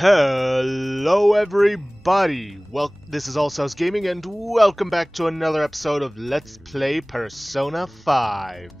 Hello everybody! Well, this is Allshouse Gaming and welcome back to another episode of Let's Play Persona 5.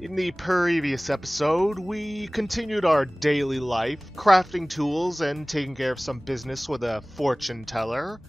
In the previous episode, we continued our daily life, crafting tools and taking care of some business with a fortune teller.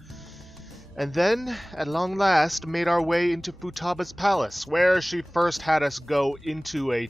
And then, at long last, made our way into Futaba's palace, where she first had us go into a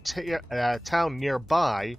uh, town nearby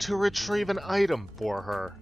to retrieve an item for her.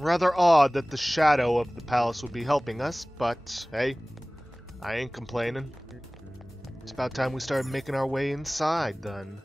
Rather odd that the shadow of the palace would be helping us, but hey, I ain't complaining. It's about time we started making our way inside, then.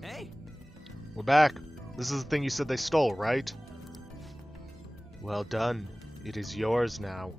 Hey! We're back. This is the thing you said they stole, right? Well done. It is yours now.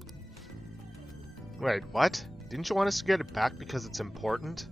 Wait, what? Didn't you want us to get it back because it's important?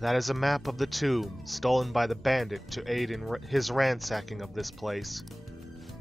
That is a map of the tomb, stolen by the bandit to aid in ra his ransacking of this place.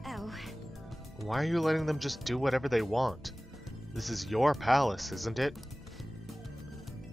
Oh, Why are you letting them just do whatever they want? This is your palace, isn't it?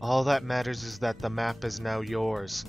All that matters is that the map is now yours.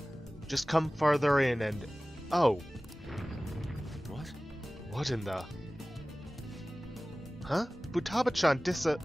Just come farther in and... Oh, What? what in the... Huh? Futaba-chan disa... Uh,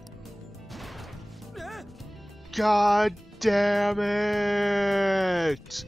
God damn it!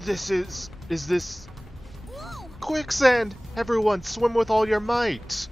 This is... is this... Quicksand! Everyone, swim with all your might!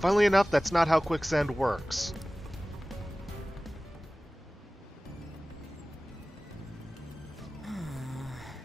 Funnily enough, that's not how quicksand works.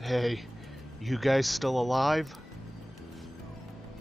Hey, you guys still alive?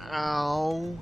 Ow.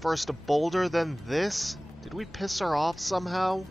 First a boulder, then this? Did we piss her off somehow?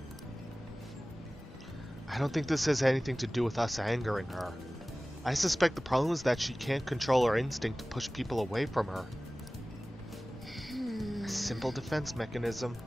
I don't think this has anything to do with us angering her. I suspect the problem is that she can't control her instinct to push people away from her. A hmm. simple defense mechanism.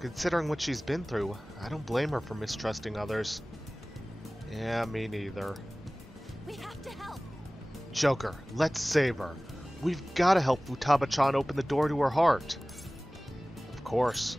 Considering what she's been through, I don't blame her for mistrusting others. Yeah, me neither. We have to help. Joker, let's save her. We've got to help Futaba-chan open the door to her heart. Of course.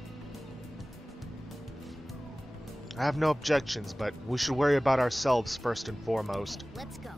I have no objections, but we should worry about ourselves first and foremost. Let's go.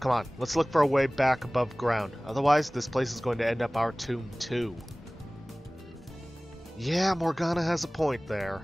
Come on, let's look for a way back above ground. Otherwise, this place is going to end up our tomb too. Yeah, Morgana has a point there.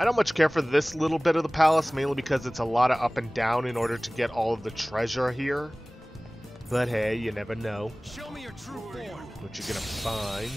I don't much care for this little bit of the palace, mainly because it's a lot of up and down in order to get all of the treasure here. But hey, you never know Show me your true form! what you're gonna find.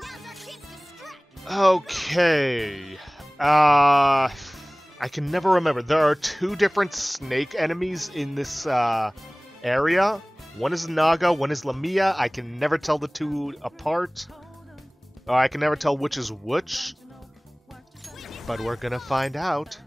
Now's our chance to strike. Okay. Uh I can never remember. There are two different snake enemies in this uh area. One is Naga, one is Lamia. I can never tell the two apart. Or I can never tell which is which. But we're gonna find out.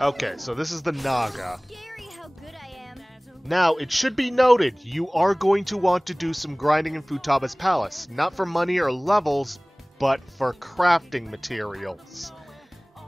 Okay, so this is the Naga. Now, it should be noted, you are going to want to do some grinding in Futaba's palace. Not for money or levels, but for crafting materials.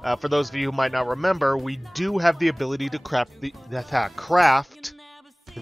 Uh, for those of you who might not remember, we do have the ability to craft the craft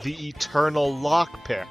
the Eternal Lockpick,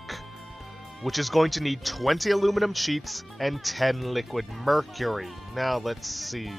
which is going to need 20 aluminum sheets and 10 liquid mercury. Now, let's see.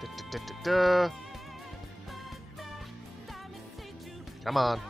Da, da, da. Come on.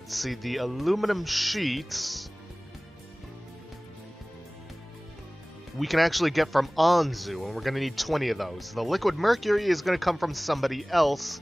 Let's see, the aluminum sheets we can actually get from Anzu, and we're going to need 20 of those. The liquid mercury is going to come from somebody else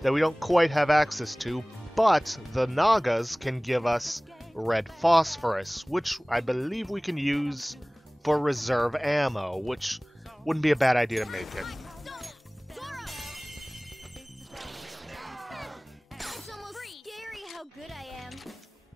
that we don't quite have access to, but the Nagas can give us red phosphorus, which I believe we can use for reserve ammo, which wouldn't be a bad idea to make it.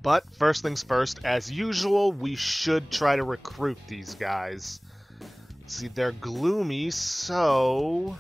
But first things first, as usual, we should try to recruit these guys. See, they're gloomy, so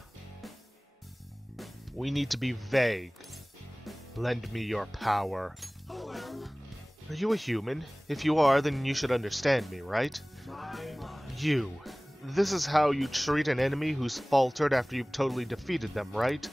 we need to be vague. Lend me your power. Are you a human? If you are, then you should understand me, right? You. This is how you treat an enemy who's faltered after you've totally defeated them, right?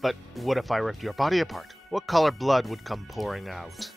But what if I ripped your body apart? What color blood would come pouring out?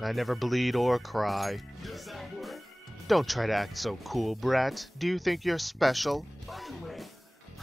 I never bleed or cry. Don't try to act so cool, brat. Do you think you're special?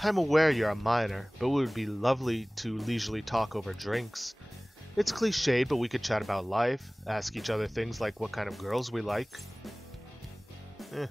I'm aware you're a minor, but it would be lovely to leisurely talk over drinks. It's cliched, but we could chat about life, ask each other things like what kind of girls we like. Eh.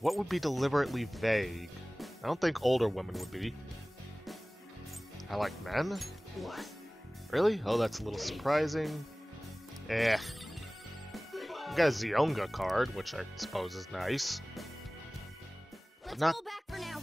What would be deliberately vague? I don't think older women would be. I like men? What? Really? Oh, that's a little surprising. Eh. We got a Zionga card, which I suppose is nice. Not- pull back for now.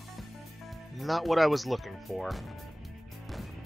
Not what I was looking for.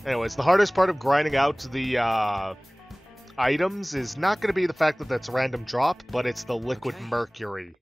Anyways, the hardest part of grinding out the uh, items is not going to be the fact that that's random drop, but it's the liquid Okay. mercury.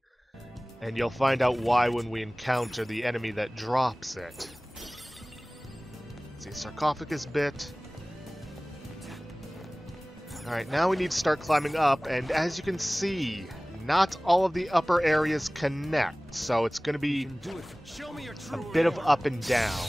And you'll find out why when we encounter the enemy that drops it. see, sarcophagus bit. Alright, now we need to start climbing up, and as you can see, not all of the upper areas connect, so it's going to be do it. Show me your a true bit of up and down.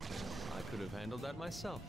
I could have handled that myself.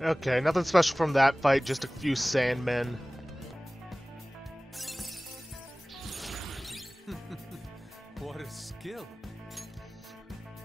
Okay, nothing special from that fight, just a few sandmen. What a skill.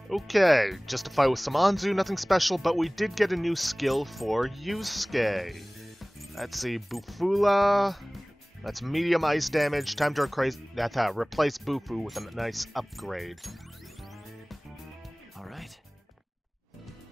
Okay, just a fight with some Anzu, nothing special, but we did get a new skill for Yusuke. Let's see, Bufula. That's medium ice damage. Time to replace, that's how, replace Bufu with a nice upgrade. All right.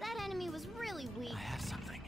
That enemy was really weak. I have something.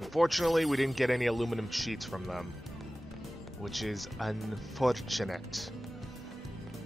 Unfortunately, we didn't get any aluminum sheets from them, which is unfortunate.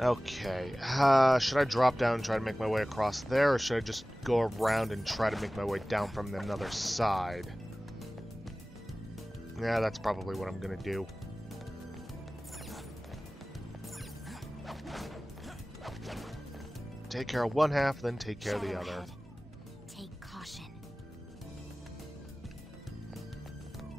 Okay, uh, should I drop down and try to make my way across there, or should I just go around and try to make my way down from the another side? Yeah, that's probably what I'm gonna do. Take care of one half, then take care of the other. head. Take caution.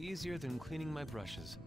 Easier than cleaning my brushes.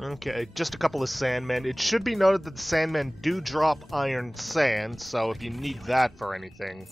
Okay, just a couple of Sandmen. It should be noted that the Sandmen do drop iron sand, so if you need that for anything,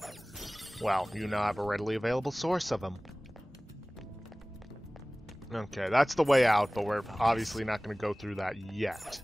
well, you now have a readily available source of them. Okay, that's the way out, but we're obviously not going to go through that yet.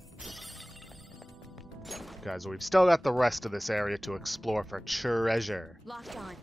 Guys, we've still got the rest of this area to explore for treasure. Locked on.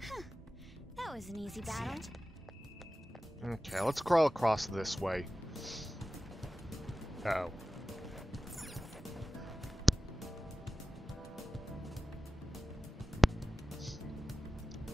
Huh. That was an easy battle. Okay, let's crawl across this way. Uh oh.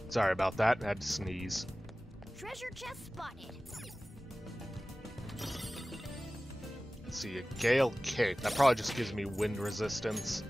Sorry about that, I had to sneeze. Treasure chest spotted. Let's see, a Gale Cape. That probably just gives me wind resistance.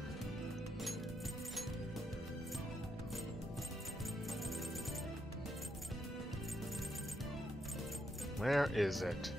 Where is it?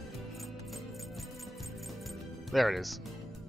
There it is.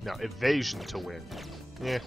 No, evasion to win. Yeah,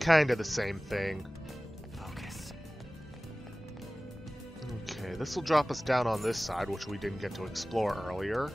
kinda the same thing. Focus. Okay, this will drop us down on this side, which we didn't get to explore earlier.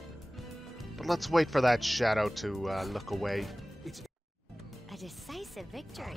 But let's wait for that shadow to uh, look away. A decisive victory.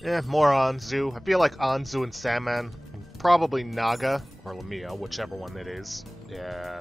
Yeah, more Anzu. I feel like Anzu and Saman, probably Naga or Lamia, whichever one it is. Yeah.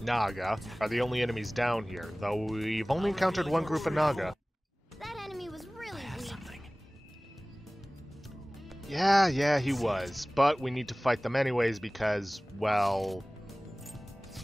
Naga are the only enemies down here, though we've only encountered one group of Naga. Yeah, yeah, he was. But we need to fight them anyways because, well,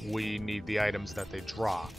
we need the items that they drop.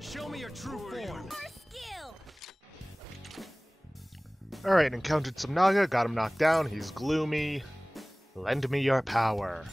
Show me your true form. Alright, encountered some Naga, got him knocked down, he's gloomy. Lend me your power.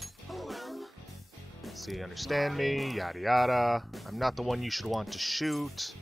See, understand me, yada yada. I'm not the one you should want to shoot.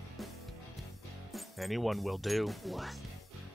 Anyone will do.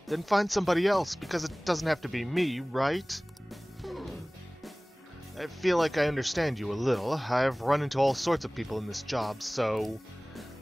Then find somebody else, because it doesn't have to be me, right? I feel like I understand you a little. I've run into all sorts of people in this job, so...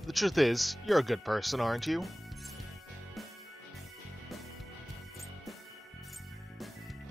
The truth is, you're a good person, aren't you?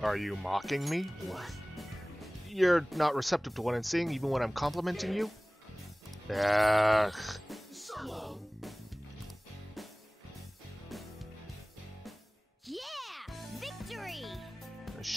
Are you mocking me? You're not receptive to what I'm saying, even when I'm complimenting you? Ugh.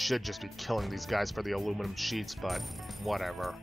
Should just be killing these guys for the aluminum sheets, but whatever.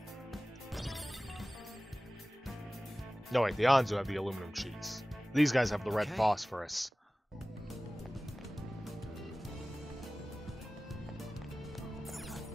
No, wait, the Anzu have the aluminum sheets. These guys have the red Okay. phosphorus.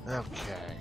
Okay.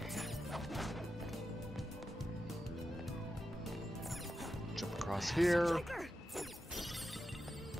Jump across here,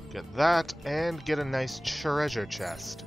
get that, and get a nice treasure chest.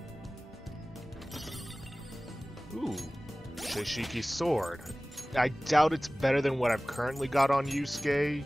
Ooh, Shishiki sword. I doubt it's better than what I've currently got on Yusuke.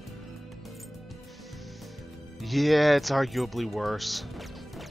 Yeah, it's arguably worse.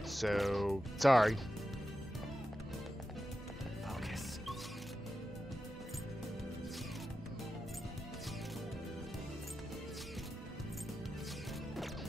So, sorry. Focus.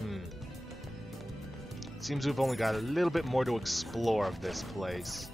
Hmm. Seems we've only got a little bit more to explore of this place.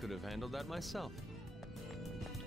Could have handled that myself.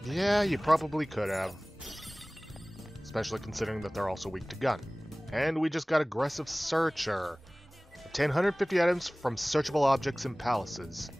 Yeah, you probably could have. Especially considering that they're also weak to gun. And we just got Aggressive Searcher. Obtain 150 items from searchable objects in palaces.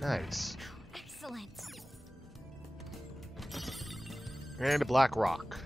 Nice. Excellent! And a Black Rock.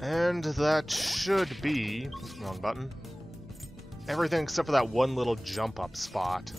And that should be... Wrong button. Everything except for that one little jump up spot.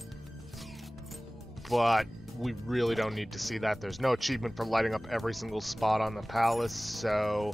But we really don't need to see that. There's no achievement for lighting up every single spot on the palace, so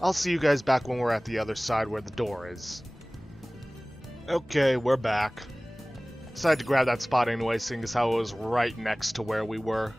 I'll see you guys back when we're at the other side where the door is. Okay, we're back. Decided to grab that spot anyway, seeing as how it was right next to where we were.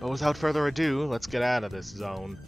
But without further ado, let's get out of this zone.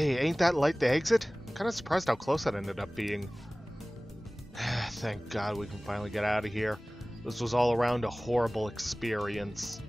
Hey, ain't that light the exit? I'm kind of surprised how close that ended up being. Thank God we can finally get out of here. This was all around a horrible experience.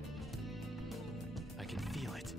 I can feel it.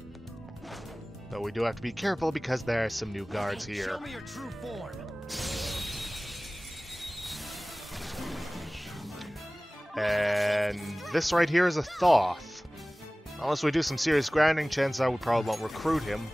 Though we do have to be careful because there are some new guards here. Show me your true form. And this right here is a Thoth. Unless we do some serious grinding, chances are we probably won't recruit him.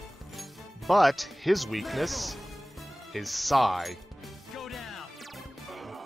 But his weakness is Psy. Go down.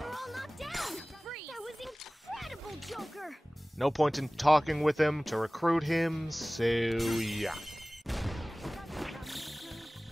All knocked down! Free! That was incredible, Joker! No point in talking with him to recruit him, so yeah.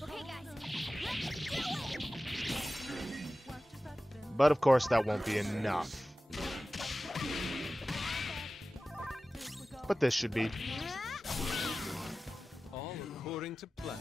Okay, guys, let's do it! But of course that won't be enough. But this should be. Uh-huh. All according to plan.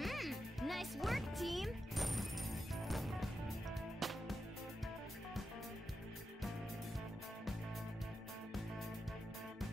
Hmm, nice work, team!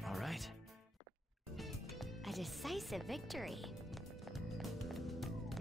All right. A decisive victory.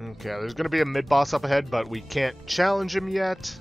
Okay, there's gonna be a mid-boss up ahead, but we can't challenge him yet.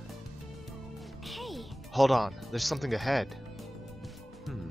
Hey, Hold on, there's something ahead. Hmm.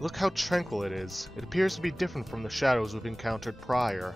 Look how tranquil it is. It appears to be different from the shadows we've encountered prior.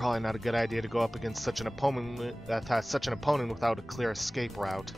Probably not a good idea to go up against such an opponent that uh, has such an opponent without a clear escape route.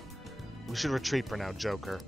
We should retreat for now, Joker.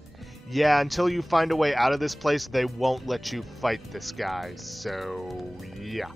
Yeah, until you find a way out of this place, they won't let you fight this guy. So, yeah.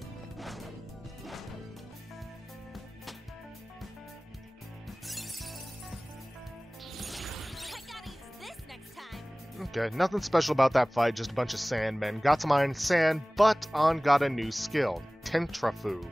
Okay, nothing special about that fight, just a bunch of sandmen. Got some iron sand, but Ann got a new skill, Tentarafoo.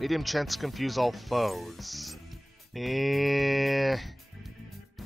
Made him chance to confuse all foes. Eh.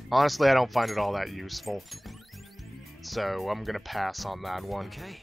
Honestly, I don't find it all that useful. So I'm gonna pass on that one. Okay.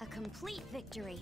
A complete victory.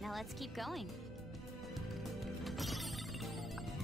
Now let's keep going.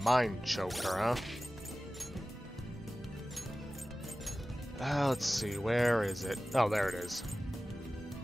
Mind choker, huh? Uh, let's see, where is it? Oh, there it is.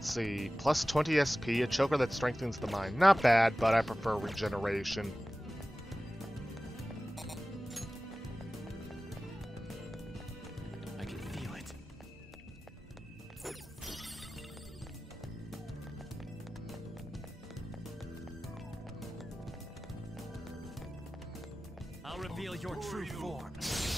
See, plus 20 SP, a choker that strengthens the mind. Not bad, but I prefer regeneration.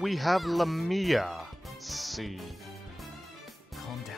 We have Lamia. Let's see. Calm down.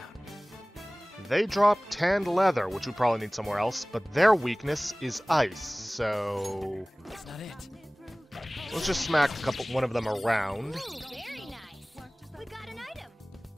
They drop tanned leather, which we probably need somewhere else, but their weakness is ice, so... That's not it. Let's just smack a couple, one of them around. Oh, very nice. We got an item.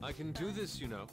I can do this, you know.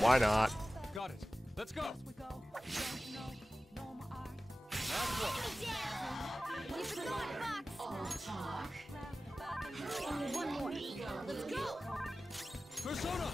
Why not? Got it. Let's go. Down. Keep it going, Fox. One more. Let's go. Persona!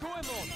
Goemon!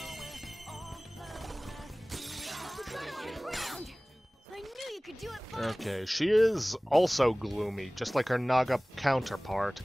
Okay, she is also gloomy, just like her Naga counterpart.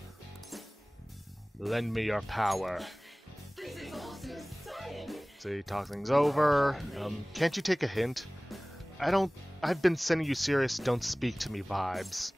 Lend me your power. See, talk things over. Um, can't you take a hint? I don't. I've been sending you serious "don't speak to me" vibes.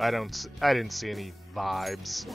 I don't. I didn't see any vibes.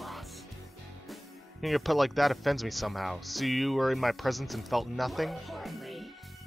A put like that offends me somehow. So you were in my presence and felt nothing?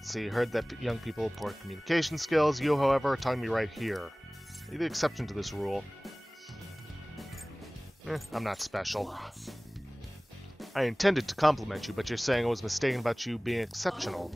See, heard that young people poor communication skills. You, however, are telling me right here. You're the exception to this rule. Eh, I'm not special. I intended to compliment you, but you're saying I was mistaken about you being exceptional.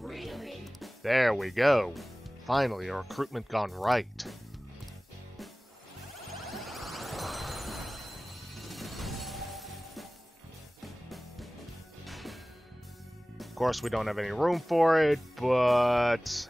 There we go. Finally, a recruitment gone right. Course, we don't have any room for it, but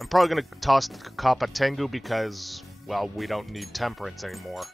I'm probably going to toss the Koppa Tengu because, well, we don't need temperance anymore.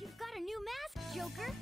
You've got a new mask, Joker.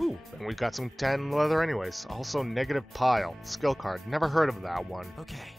Ooh, and we've got some tan leather anyways. Also, negative pile. Skill card. Never heard of that one. Okay.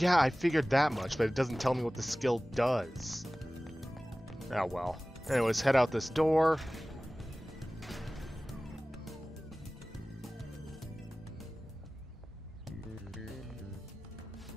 Yeah, I figured that much, but it doesn't tell me what the skill does. Oh well. Anyways, head out this door.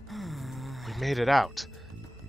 We made it out.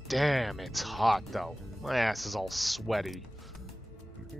Damn, it's hot though. My ass is all sweaty.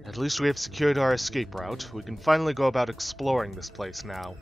At least we have secured our escape route. We can finally go about exploring this place now.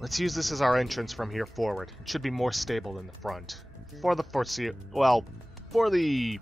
Let's use this as our entrance from here forward. It should be more stable than the front. For the foreseeable, well, for the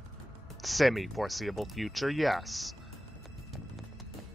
semi-foreseeable future, yes.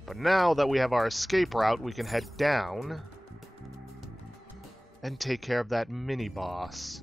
But now that we have our escape route, we can head down and take care of that mini-boss.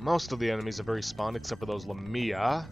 Most of the enemies have already spawned, except for those Lamia.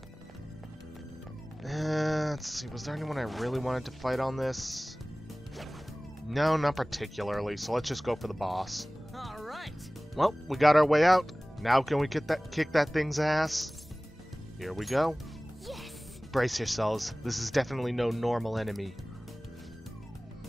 Uh, let's see, was there anyone I really wanted to fight on this? No, not particularly, so let's just go for the boss. All right. Well, we got our way out. Now can we get that kick that thing's ass? Here we go. Yes. Brace yourselves. This is definitely no normal enemy.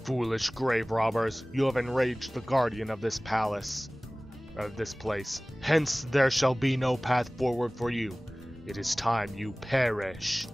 Foolish grave robbers, you have enraged the guardian of this palace, of this place. Hence, there shall be no path forward for you. It is time you perish.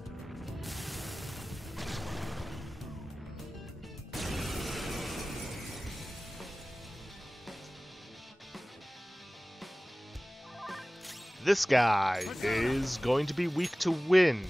This guy is going to be weak to wind.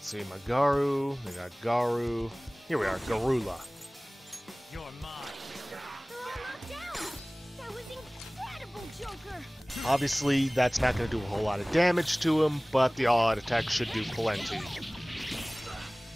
See, Magaru, we got Garu. Here we are, Garula. Obviously, that's not going to do a whole lot of damage to him, but the all-out attack should do plenty.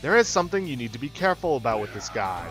There is something you need to be careful about with this guy.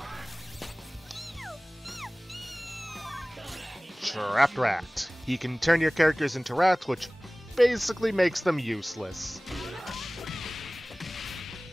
Trapped Rat. He can turn your characters into rats, which basically makes them useless.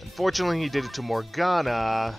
Unfortunately, he did it to Morgana.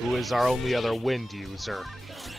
who is our only other wind user.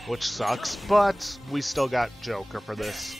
Which sucks, but we still got Joker for this.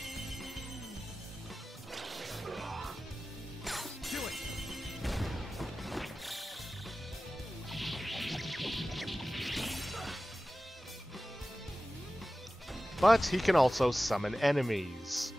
But he can also summon enemies,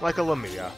like a Lamia.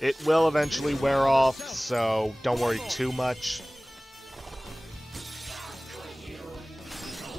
It will eventually wear off, so don't worry too much.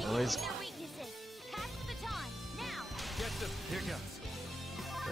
Anyways,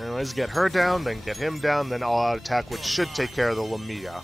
anyways, get her down, then get him down, then all-out attack, which should take care of the Lamia.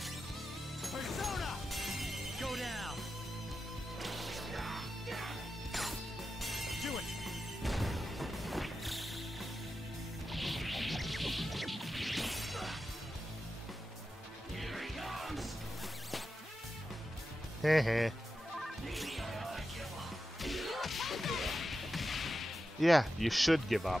You should give up.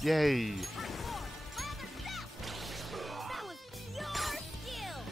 Yay.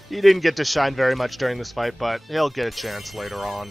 He didn't get to shine very much during this fight, but he'll get a chance later on.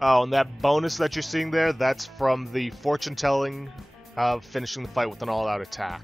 Oh, and that bonus that you're seeing there, that's from the fortune telling of finishing the fight with an all out attack.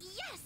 Yes.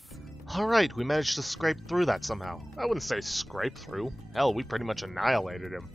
Alright, we managed to scrape through that somehow. I wouldn't say scrape through. Hell, we pretty much annihilated him.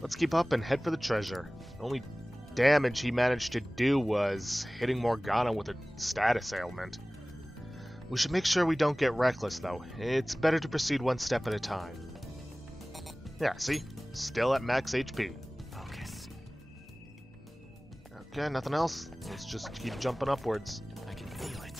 Let's keep up and head for the treasure. The only damage he managed to do was hitting Morgana with a status ailment. We should make sure we don't get reckless, though. It's better to proceed one step at a time. Yeah, see? Still at max HP. Okay, nothing else. Let's just keep jumping upwards. I can feel it.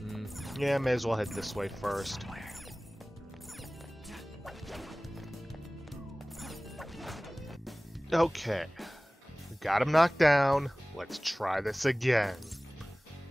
Mm, yeah, may as well head this way first. Okay. We got him knocked down. Let's try this again.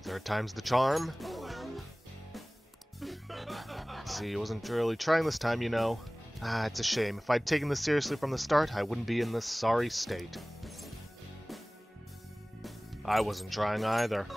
Third time's the charm. See, I wasn't really trying this time, you know. Ah, it's a shame. If I'd taken this seriously from the start, I wouldn't be in this sorry state. I wasn't trying either.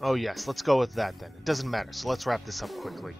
Oh yes, let's go with that then. It doesn't matter, so let's wrap this up quickly.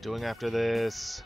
Doing after this...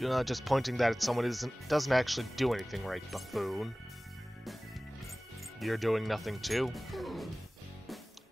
You're not just pointing that at someone isn't, doesn't actually do anything right, buffoon. You're doing nothing too.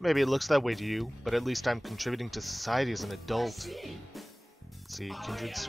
Maybe it looks that way to you, but at least I'm contributing to society as an adult. See, Kindred's...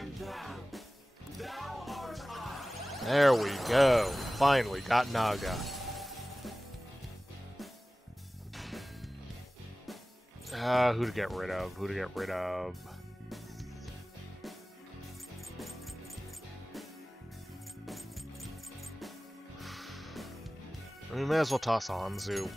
There we go. Finally, got Naga. Ah, who to get rid of? Who to get rid of? We may as well toss Anzu.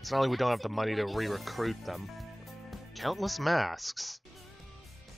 It's not like we don't have the money to re-recruit them. Countless masks.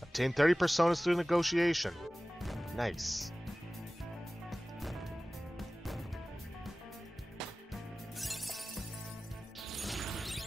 Obtain 30 personas through negotiation. Nice.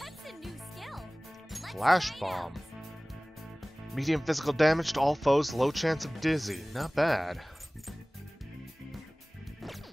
That's a new skill. Let's Flash bomb. Medium physical damage to all foes, low chance of dizzy. Not bad.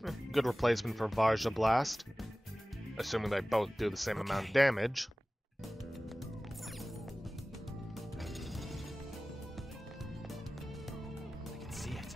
Eh, Good replacement for Vajra Blast. Assuming they both do the same amount of damage. I can see it.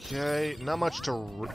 Okay, not much to.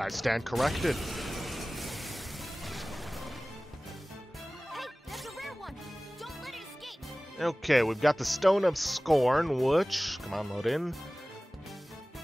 I stand corrected. Hey, that's a rare one. Don't let it escape. Okay, we've got the Stone of Scone, which, come on, load in.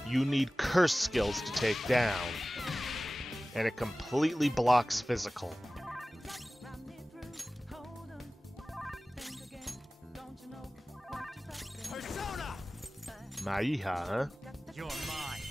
You need curse skills to take down. And it completely blocks physical. Persona! Maiha, huh? You're mine.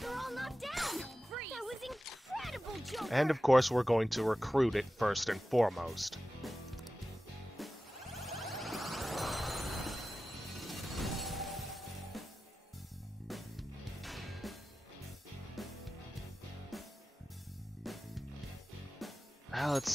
They're all knocked down. That was incredible, Joker. And of course, we're going to recruit it first and foremost.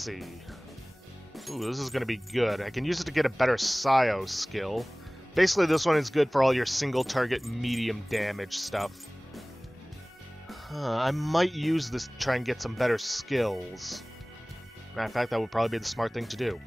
See. Ooh, this is going to be good. I can use it to get a better Psio skill. Basically, this one is good for all your single target medium damage stuff. Huh, I might use this to try and get some better skills. Matter of fact, that would probably be the smart thing to do.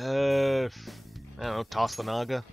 Uh, I don't know, toss the Naga.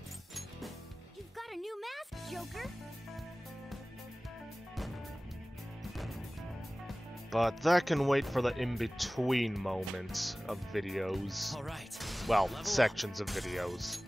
But that can wait for the in-between moments of videos. All right. Well, Level up. sections of videos.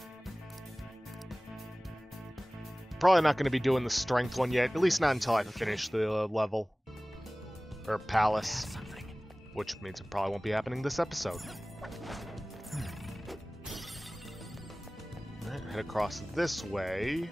Probably not going to be doing the strength one yet, at least not until I finish the uh, level. Or palace, which means it probably won't be happening this episode. Alright, head across this way.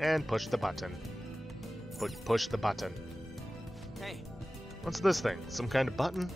And push the button. Push the button. Hey, What's this thing? Some kind of button?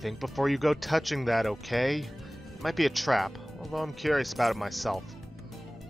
Think before you go touching that, okay? It might be a trap, although I'm curious about it myself.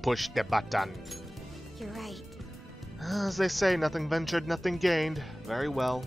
Push the button. You're right. As they say, nothing ventured, nothing gained. Very well.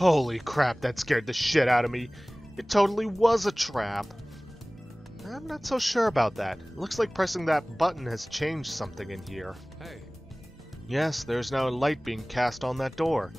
Holy crap, that scared the shit out of me. It totally was a trap. I'm not so sure about that. It looks like pressing that button has changed something in here. Hey, Yes, there's now a light being cast on that door.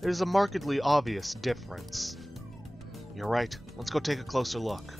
There's a markedly obvious difference. You're right. Let's go take a closer look.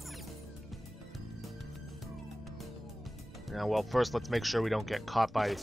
Now, well, first let's make sure we don't get caught by... Him.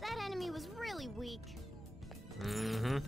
That enemy was really weak. Mm-hmm.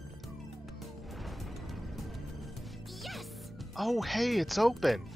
Oh, hey, it's open!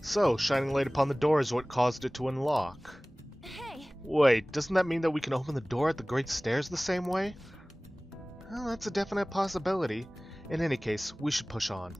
So, shining light upon the door is what caused it to unlock. Hey, Wait, doesn't that mean that we can open the door at the Great Stairs the same way? Well, that's a definite possibility. In any case, we should push on.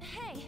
hey,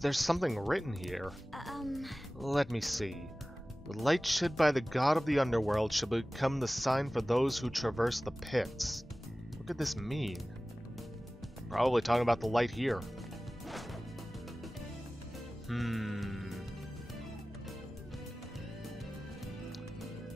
There's something written here. um, Let me see. The light shed by the god of the underworld shall become the sign for those who traverse the pits. What could this mean? Probably talking about the light here. Hmm.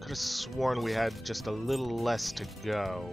Could have sworn we had just a little less to go.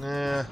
Eh.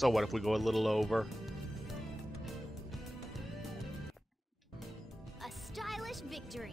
So what if we go a little over? a stylish victory.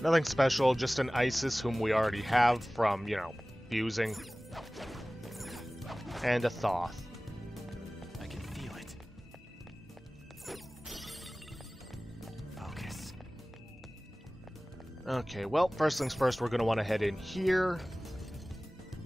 Nothing special, just an Isis whom we already have from, you know, fusing. And a Thoth. I can feel it. Focus. Okay, well, first things first, we're going to want to head in here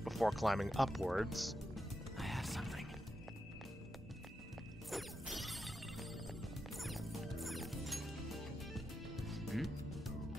before climbing upwards.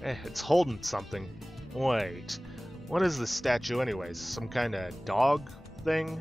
Eh, it's holding something. Wait, what is this statue anyways? Some kind of dog thing?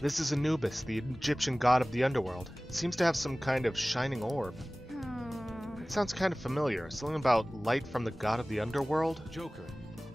This is Anubis, the Egyptian god of the underworld. It seems to have some kind of shining orb. Hmm. It sounds kind of familiar. Something about light from the god of the underworld? Joker.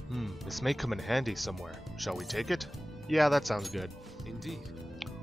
Hmm, this may come in handy somewhere. Shall we take it? Yeah, that sounds good. Indeed.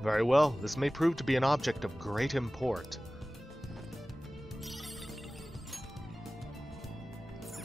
Very well, this may prove to be an object of great import.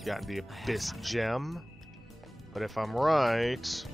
Got the Abyss Gem. But if I'm right...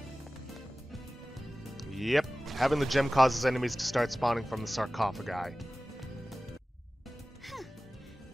Yep, having the gem causes enemies to start spawning from the sarcophagi.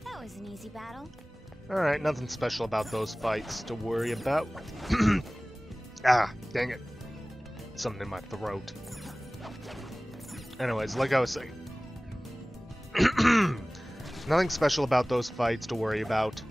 That was an easy battle. Alright, nothing special about those fights to worry about. ah, dang it. Something in my throat. Anyways, like I was saying, Nothing special about those fights to worry about.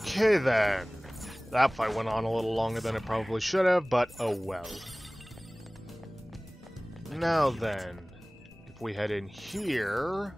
Okay then. That fight went on a little longer than it probably should have, but oh well. Now then, if we head in here,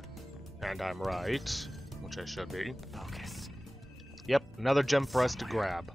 and I'm right, which I should be, Focus. Yep, another gem for us to grab.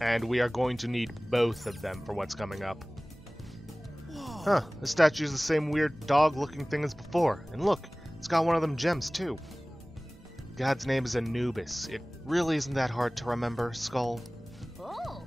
And we are going to need both of them for what's coming up. Huh, the statue's the same weird dog-looking thing as before. And look, it's got one of them gems too. God's name is Anubis. It really isn't that hard to remember, Skull. Oh,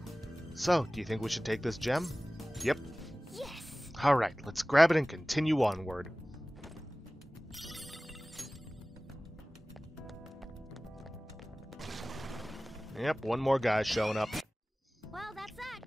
So, do you think we should take this gem? Yep. yes. Alright, let's grab it and continue onward. Yep, one more guy showing up. Well, that's that.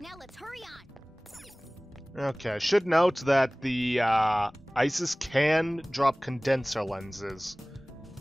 Now let's hurry on. Okay, I should note that the uh, ISIS can drop condenser lenses,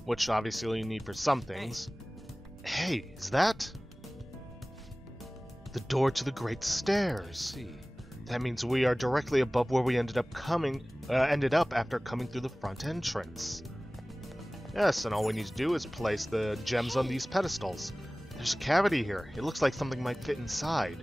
which obviously you need for some things. Hey, is that? The door to the Great Stairs. See. That means we are directly above where we ended up coming, uh, ended up after coming through the front entrance. Yes, and all we need to do is place the gems on these pedestals. There's a cavity here. It looks like something might fit inside.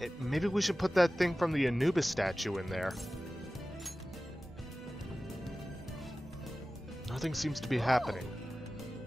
It, maybe we should put that thing from the Anubis statue in there. Nothing seems to be happening.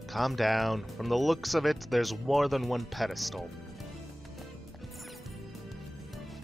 Calm down. From the looks of it, there's more than one pedestal.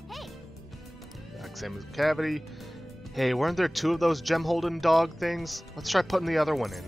Hey, as cavity. Hey, weren't there two of those gem holding dog things? Let's try putting the other one in.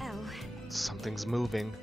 oh, Something's moving.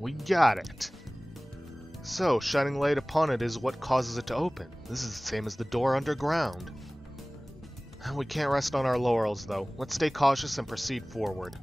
We got it. So, shining light upon it is what causes it to open. This is the same as the door underground. We can't rest on our laurels, though. Let's stay cautious and proceed forward.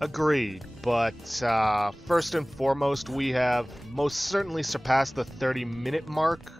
Agreed, but uh, first and foremost, we have most certainly surpassed the 30 minute mark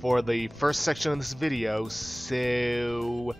for the first section of this video, so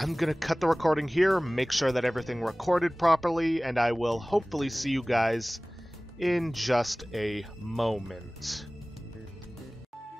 I'm gonna cut the recording here, make sure that everything recorded properly, and I will hopefully see you guys in just a moment.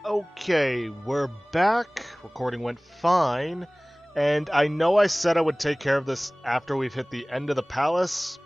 Okay, we're back. Recording went fine. And I know I said I would take care of this after we've hit the end of the palace,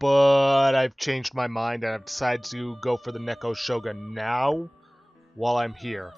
but I've changed my mind and I've decided to go for the Neko Shogun now while I'm here.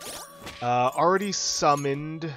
Uh, already summoned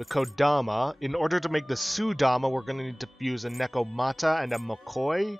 the Kodama. In order to make the Sudama, we're going to need to fuse a Nekomata and a Mokoi.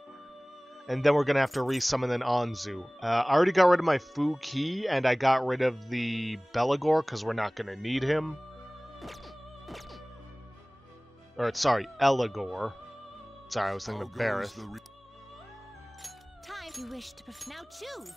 And then we're going to have to resummon an Anzu. Uh, I already got rid of my Fu Ki, and I got rid of the Belagor, because we're not going to need him. Or, sorry, Eligor. Sorry, I was thinking of Berith. time you wish to now choose.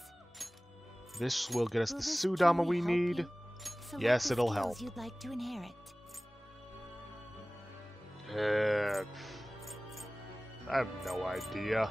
This will get us Will the Sudama we need. you? Yes, it'll help. You'd like to inherit. Uh, I have no idea.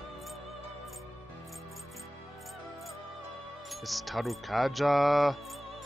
Is Tarukaja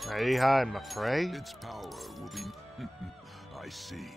Aiha and Mafrei? Its power will be. I see.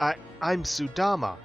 I I'm Sudama.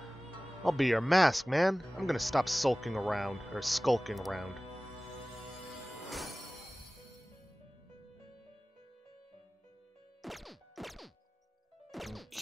I'll be your mask, man. I'm gonna stop sulking around or skulking around.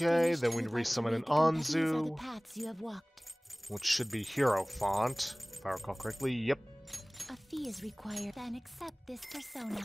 Okay, then we to evacuate resummon an the companions are the Anzu, paths you have walked. which should be Hierophant, if I recall correctly. Yep. A fee is required. Then accept this persona.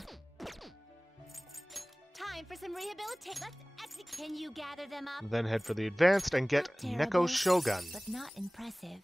Time for some rehabilitation. Let's exit. Can you gather them up? Then head for the advanced and get Not Neko Shogun. But not impressive.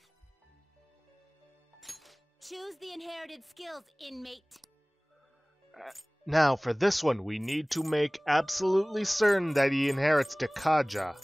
Choose the inherited skills, inmate. Uh, Now, for this one, we need to make absolutely certain that he inherits Dekaja.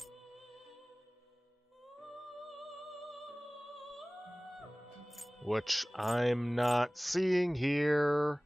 Which I'm not seeing here.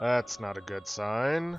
That's not a good sign.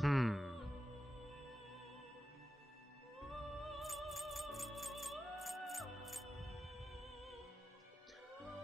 Hmm.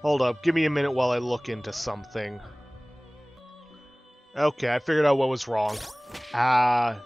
Hold up, give me a minute while I look into something. Okay, I figured out what was wrong. Ah,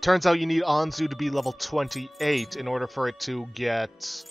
turns out you need Anzu to be level 28 in order for it to get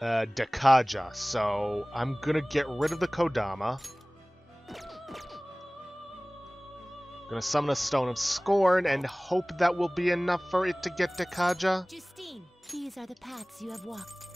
uh, Dekaja. So I'm gonna get rid of the Kodama. Gonna summon a Stone of Scone and hope that will be enough for it to get Dekaja. Justine, these are the paths you have walked.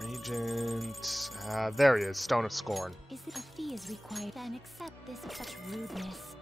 Regent. Uh, there he is, Stone of Scone. Is it a fee is required? Then accept this such rudeness.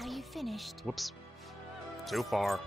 Are you finished? Whoops. Too far.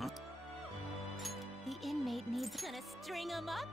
The inmate needs. Gonna string him up?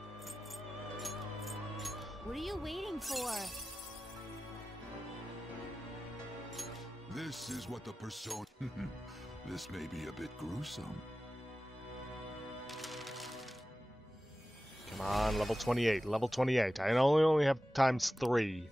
What are you waiting for? This is what the persona. this may be a bit gruesome. Come on, level 28, level 28. I only only have times 3.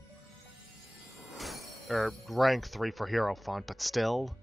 Or rank 3 for Hierophant, but still.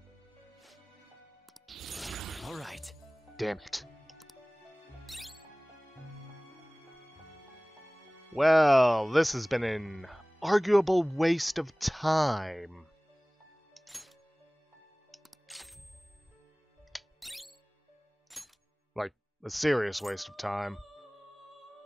All right. Damn it. Well, this has been an arguable waste of time. Like, a serious waste of time.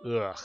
Ugh.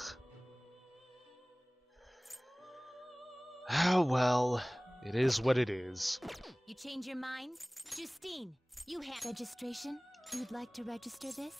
Oh well, it is what it is. You change your mind? Justine, you have registration? You'd like to register this?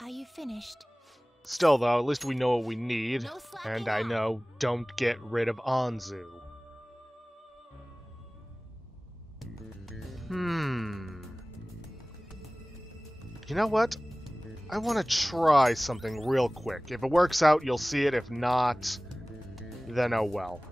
Are you finished? Still though, at least we know what we need. No And I know, don't get rid of Anzu. Hmm. You know what? I want to try something real quick. If it works out, you'll see it. If not, then oh well.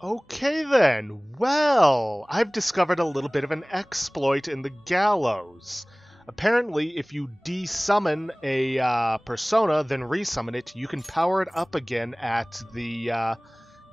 Okay then. Well, I've discovered a little bit of an exploit in the Gallows. Apparently, if you desummon a uh, persona, then resummon it, you can power it up again at the uh,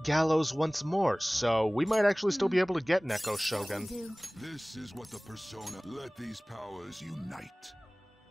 gallows once more. So we might actually still be able to get Neko Shogun. This is what the persona. Let these powers unite.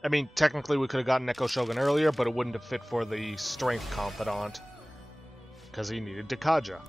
I mean, technically we could have gotten Neko Shogun earlier, but it wouldn't have fit for the Strength Confidant. Because he needed Dekaja.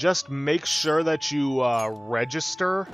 Just make sure that you uh, register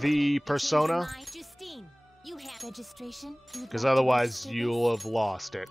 the persona, Justine, you have registration? You'd because otherwise you'll have lost it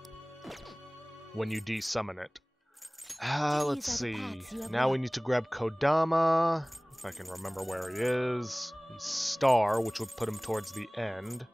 when you desummon it. Uh, let's see. paths you have Now we need to grab Kodama, if I can remember where he is. He's Star, which would put him towards the end.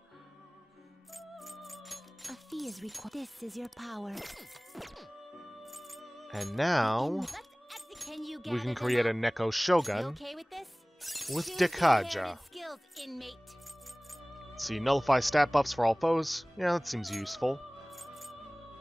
A fee is required. This is your power. And now. Can you we can create a? Neko Shogun. okay with with Dekaja. See, nullify stat buffs for all foes. Yeah, that seems useful.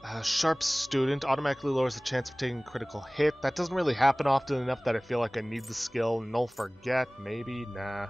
Uh, Sharp Student automatically lowers the chance of taking a critical hit. That doesn't really happen often enough that I feel like I need the skill. Null Forget, maybe? Nah.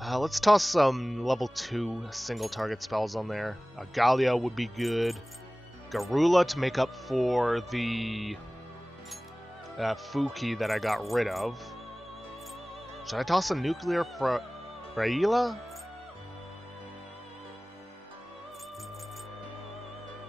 Uh, let's toss some level 2 single target spells on there. Uh, Galia would be good. Garula to make up for the uh, Fuki that I got rid of. Should I toss a nuclear for Freila?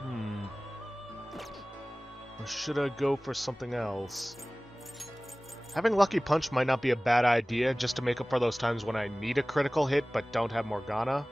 Hmm. Or should I go for something else? Having Lucky Punch might not be a bad idea, just to make up for those times when I need a critical hit but don't have Morgana.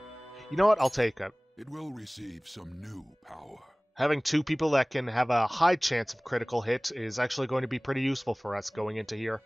You know what? I'll take it. It will receive some new power. Having two people that can have a high chance of critical hit is actually going to be pretty useful for us going into here.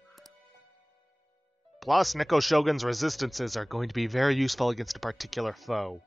Plus, Neko Shogun's resistances are going to be very useful against a particular foe.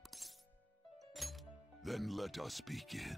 Then let us begin.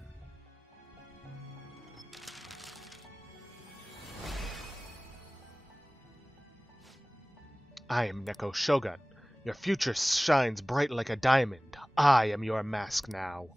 I am Neko Shogun. Your future shines bright like a diamond. I am your mask now.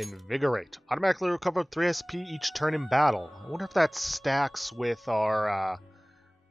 Invigorate. Automatically recover 3 SP each turn in battle. I wonder if that stacks with our uh,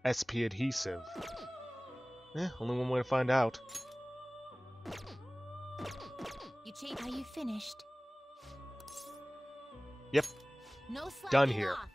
SP adhesive. Eh, only one way to find out. You. Are you finished? Yep. No Done here. off.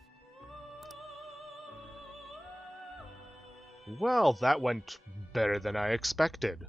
Well, that went better than I expected.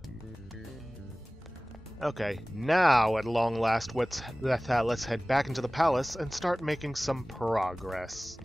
Okay, now at long last, let's, let- let's head back into the palace and start making some progress.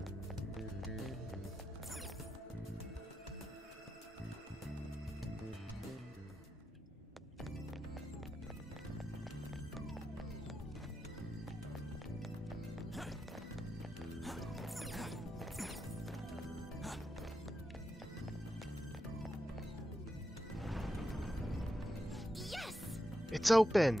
It's open!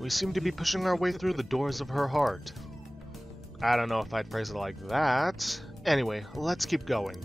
We seem to be pushing our way through the doors of her heart. I don't know if I'd phrase it like that. Anyway, let's keep going.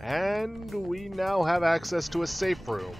And we now have access to a safe room.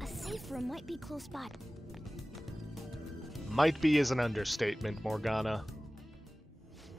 A safe room might be close by. Might be is an understatement, Morgana.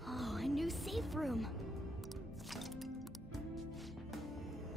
Oh, a new safe room.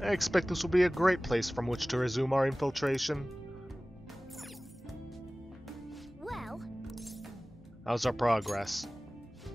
I expect this will be a great place from which to resume our infiltration. Well, How's our progress?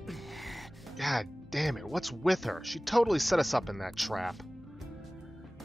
God damn it, what's with her? She totally set us up in that trap.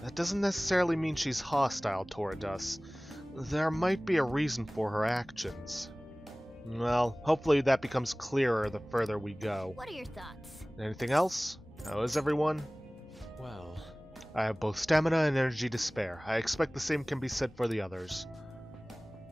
That doesn't necessarily mean she's hostile toward us. There might be a reason for her actions. Well, hopefully that becomes clearer the further we go. what are your thoughts? Anything else? How is everyone? Well, I have both stamina and energy to spare. I expect the same can be said for the others.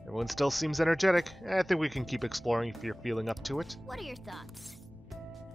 Everyone still seems energetic. I think we can keep exploring if you're feeling up to it. What are your thoughts?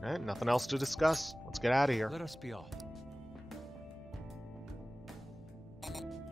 Alright, nothing else to discuss. Let's get out of here. let us be off.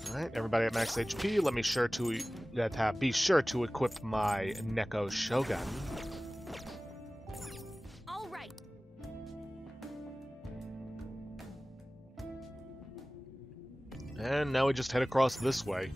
Alright, everybody at max HP, let me sure to that uh, be sure to equip my Neko Shogun. And now we just head across this way.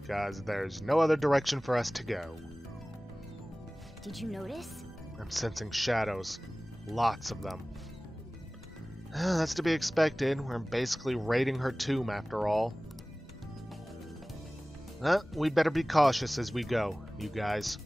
Because there's no other direction for us to go. Did you notice? I'm sensing shadows. Lots of them. Ah, That's to be expected. We're basically raiding her tomb after all. Uh, we better be cautious as we go, you guys.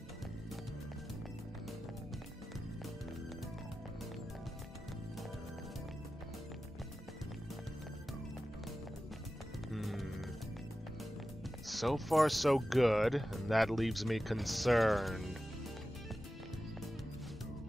So far, so good, and that leaves me concerned.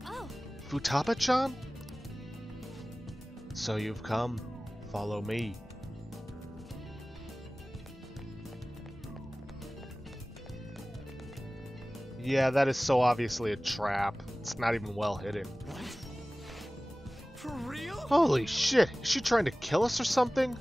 Oh, Futaba-chan? So you've come. Follow me. Yeah, that is so obviously a trap. It's not even well hidden. What? For real? Holy shit! Is she trying to kill us or something?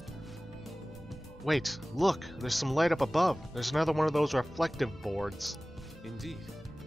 Wait, look, there's some light up above. There's another one of those reflective boards. Indeed.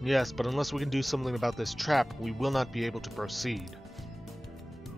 Yes, but unless we can do something about this trap, we will not be able to proceed.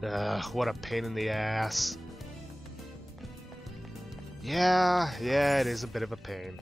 Ugh, what a pain in the ass. Yeah, yeah, it is a bit of a pain.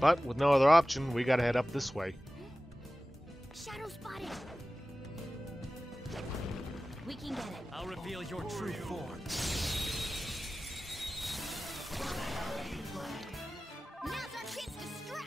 But with no other option, we gotta head up this way. Can get it. I'll reveal your true form. Now's our chance to strike.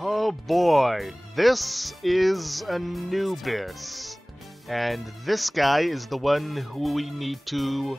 Oh boy, this is Anubis. And this guy is the one who we need to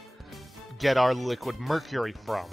get our liquid mercury from.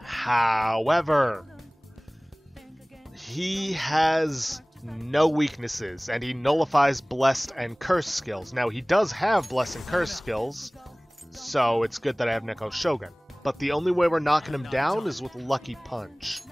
However, he has no weaknesses and he nullifies blessed and curse skills. Now, he does have blessed and curse skills, so it's good that I have Neko Shogun. But the only way we're knocking him down is with Lucky Punch.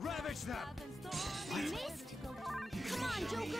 Ravage them! You missed? Come on, Joker.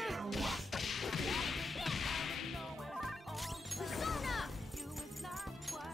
Persona!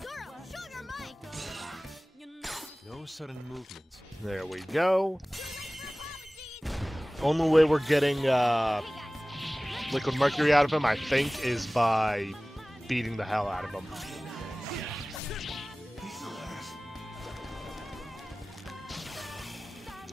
Zorro, show your might. No sudden movements. There we go. Only way we're getting uh, liquid mercury out of him, I think, is by beating the hell out of him.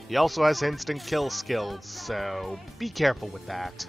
He also has instant kill skills, so be careful with that.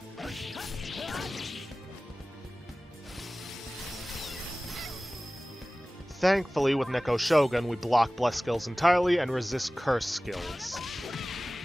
Thankfully, with Neko Shogun, we block bless skills entirely and resist curse skills,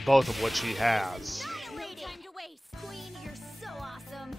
both of which he has. No time to waste. Queen, you're so awesome.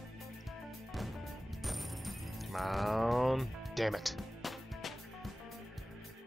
Come on. Damn it.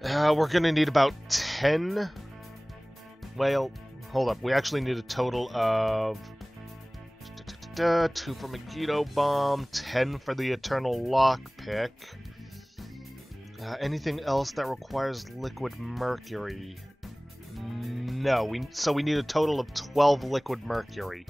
Uh, we're gonna need about 10. Well, hold up. We actually need a total of. Two for Megiddo Bomb, 10 for the Eternal Lockpick. Uh, anything else that requires liquid mercury? No, we so we need a total of 12 liquid mercury.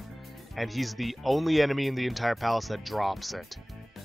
And he's the only enemy in the entire palace that drops it.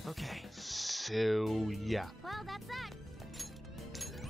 Okay. So, yeah. Well, that's that.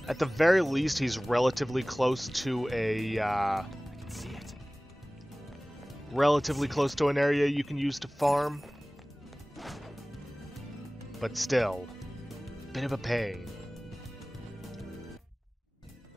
At the very least, he's relatively close to a, uh, I can see it. relatively close to an area you can use to farm. But still, bit of a pain.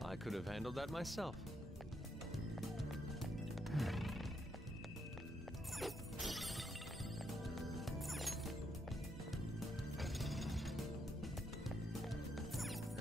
I could have handled that myself.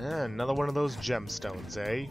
Eh, another one of those gemstones, eh?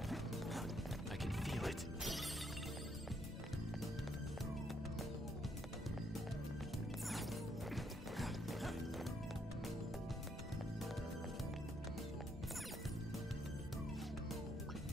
I can feel it.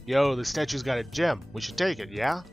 Yo, the statue's got a gem. We should take it, yeah?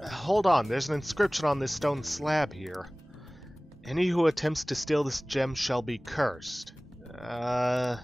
Uh, hold on, there's an inscription on this stone slab here. Any who attempts to steal this gem shall be cursed. Uh...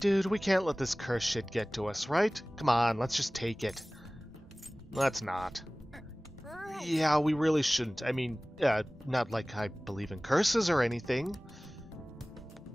Dude, we can't let this curse shit get to us, right? Come on, let's just take it. Let's not. Yeah, we really shouldn't. I mean, uh, not like I believe in curses or anything.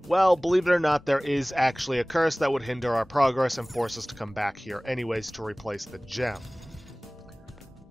Well, believe it or not, there is actually a curse that would hinder our progress and force us to come back here anyways to replace the gem.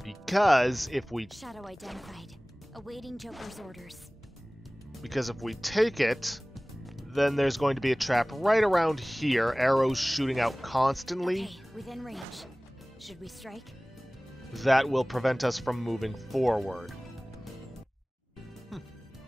Because if we Shadow identified. Awaiting Joker's orders. because if we take it, then there's going to be a trap right around here, arrows shooting out constantly. Okay, within range. Should we strike? That will prevent us from moving forward.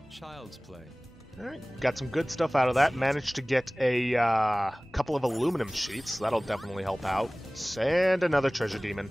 Child's play. Alright, got some good stuff out of that. Managed to get a uh, couple of aluminum sheets. That'll definitely help out. And another treasure demon.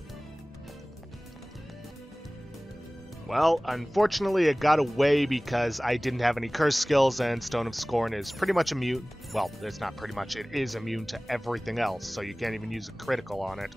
Well, unfortunately, it got away because I didn't have any curse skills, and Stone of Scone is pretty much immune. Well, it's not pretty much, it is immune to everything else, so you can't even use a critical on it.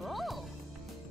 Oh!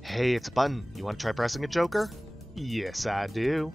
Hey, it's a button. You want to try pressing it, Joker? Yes, I do.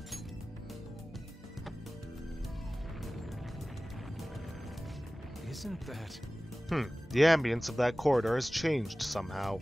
Isn't that... Hmm, the ambience of that corridor has changed somehow.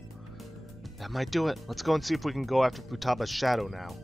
That might do it. Let's go and see if we can go after Futaba's shadow now.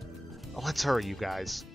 Let's hurry, you guys.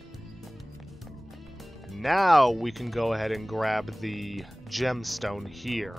Now we can go ahead and grab the gemstone here.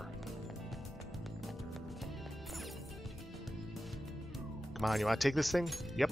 Come on, you want to take this thing? Yep.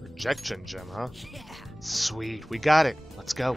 Rejection gem, huh? Yeah! Sweet, we got it. Let's go.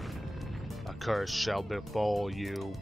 A curse shall befall you.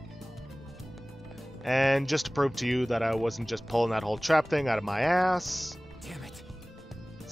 And just to prove to you that I wasn't just pulling that whole trap thing out of my ass.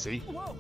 See? Whoa.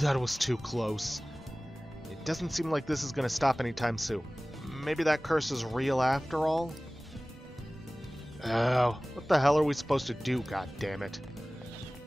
That was too close. It doesn't seem like this is going to stop anytime soon. Maybe that curse is real after all? Oh, what the hell are we supposed to do, god damn it?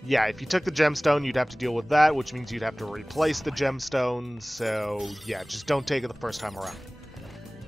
Yeah, if you took the gemstone, you'd have to deal with that, which means you'd have to replace the gemstone, so yeah, just don't take it the first time around.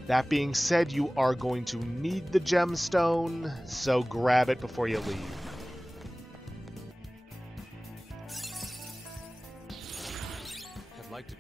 That being said, you are going to need the gemstone, so grab it before you leave.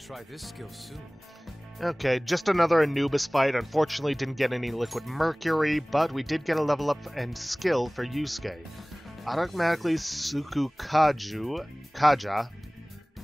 Try this skill soon. Okay, just another Anubis fight. Unfortunately, didn't get any liquid mercury, but we did get a level up and skill for Yusuke. Automatically Suku Kaju, Kaja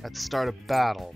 at the start of battle,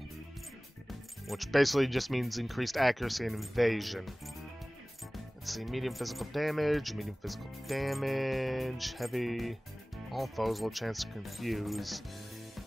which basically just means increased accuracy and evasion. Let's see, medium physical damage, medium physical damage, heavy, all foes, low chance to confuse.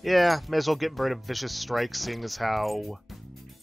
Yeah, may as well get rid of Vicious Strike, seeing as how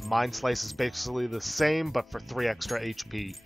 Mind Slice is basically the same, but for 3 extra HP.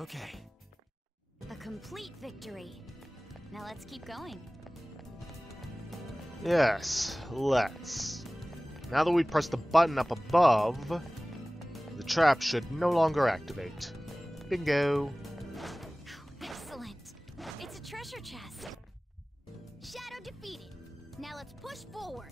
Okay. A complete victory. Now let's keep going. Yes, let's. Now that we press the button up above, the trap should no longer activate. Bingo! Oh, excellent. It's a treasure chest. Shadow defeated. Now let's push forward.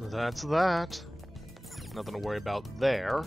That's that. Nothing to worry about there.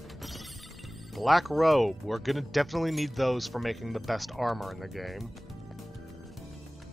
Black robe. We're gonna definitely need those for making the best armor in the game.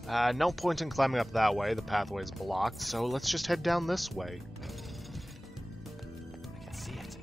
Uh, no point in climbing up that way. The pathway is blocked, so let's just head down this way. I can see it.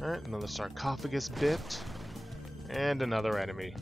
Alright, another sarcophagus bit. And another enemy.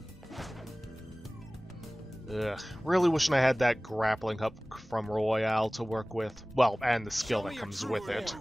Ugh, really wishing I had that grappling hook from Royal to work with. Well, and the skill that comes with it.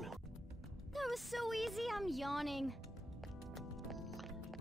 That was so easy, I'm yawning.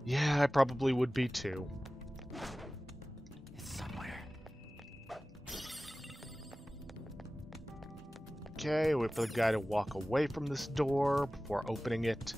Yeah, I probably would be too. It's somewhere. Okay, wait for the guy to walk away from this door before opening it.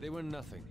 They were nothing.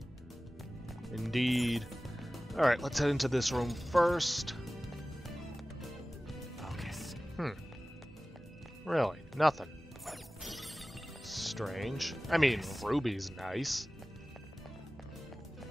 Indeed. Alright, let's head into this room first. Focus. Hmm. Really, nothing. Strange. I mean, Ruby's nice.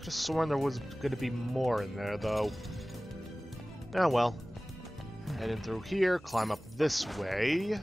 Just sworn there was gonna be more in there, though. Oh well. Head in through here, climb up this way.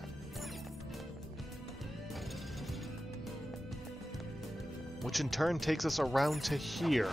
Which in turn takes us around to here.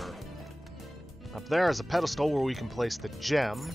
Up there is a pedestal where we can place the gem.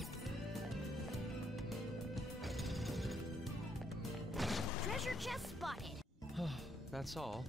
Treasure chest spotted. That's all.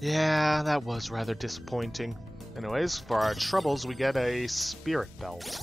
Yeah, that was rather disappointing. Anyways, for our troubles, we get a spirit belt.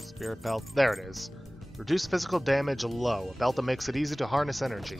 Spirit belt, there it is. Reduce physical damage low, a belt that makes it easy to harness energy.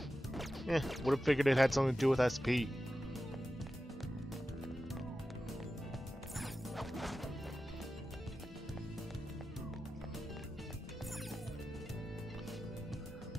Eh, would have figured it had something to do with SP.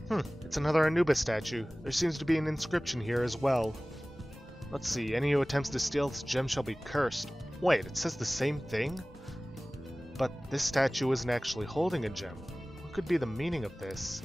Hmm, it's another Anubis statue. There seems to be an inscription here as well. Let's see, any who attempts to steal this gem shall be cursed. Wait, it says the same thing? But this statue isn't actually holding a gem. Could be the meaning of this?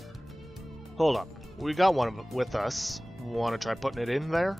Hold up, we got one of with us. Want to try putting it in there?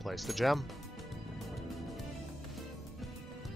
Place the gem.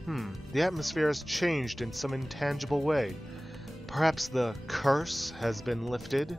Hmm, the atmosphere has changed in some intangible way. Perhaps the curse has been lifted?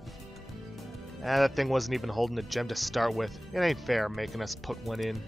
Ah, that thing wasn't even holding a gem to start with. It ain't fair making us put one in.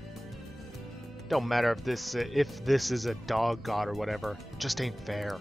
Don't matter if this if this is a dog god or whatever. It just ain't fair.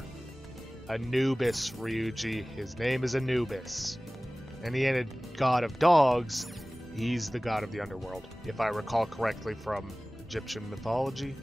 Anubis, Ryuji. His name is Anubis. And he ain't a god of dogs. He's the god of the underworld, if I recall correctly from Egyptian mythology.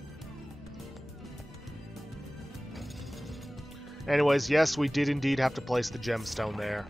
Anyways, yes, we did indeed have to place the gemstone there.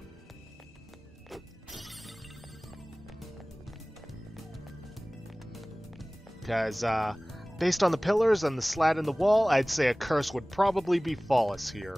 Because, uh, based on the pillars and the slat in the wall, I'd say a curse would probably be flawless here.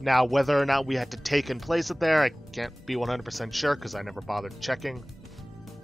Now, whether or not we had to take and place it there, I can't be 100% sure because I never bothered checking,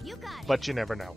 You but you never know.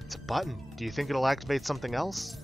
It's a button. Do you think it'll activate something else?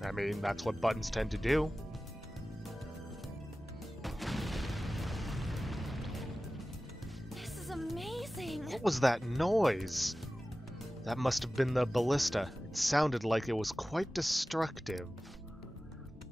I mean, that's what buttons tend to do. This is amazing. What was that noise? That must have been the ballista. It sounded like it was quite destructive.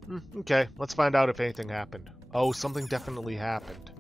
Hmm, okay, let's find out if anything happened. Oh, something definitely happened.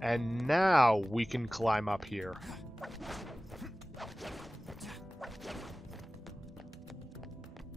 And now we can climb up here.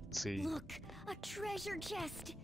Let's see. Look, a treasure chest.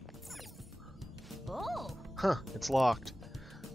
Oh, Huh, it's locked.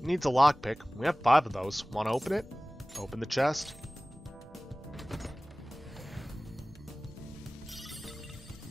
Needs a lockpick. We have five of those. Want to open it? Open the chest.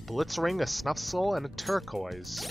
Blitz ring, a snuff soul, and a turquoise.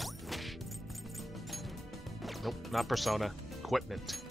Nope, not persona. Equipment.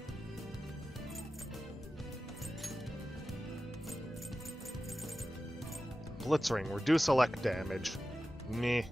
Blitzering. Reduce elect damage. Meh.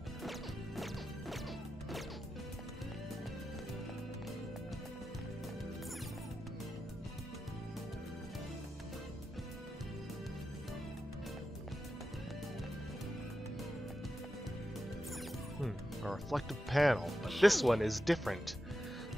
Panel. But this one is different.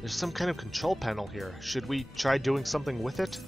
There's some kind of control panel here. Should we try doing something with it?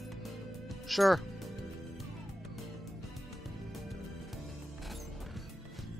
Sure.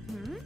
Hmm?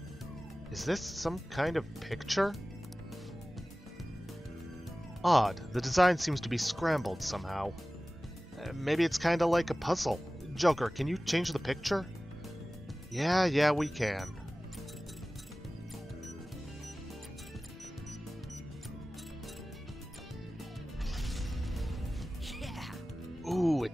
Is this some kind of picture? Odd. The design seems to be scrambled somehow. Uh, maybe it's kinda like a puzzle. Joker, can you change the picture? Yeah, yeah, we can.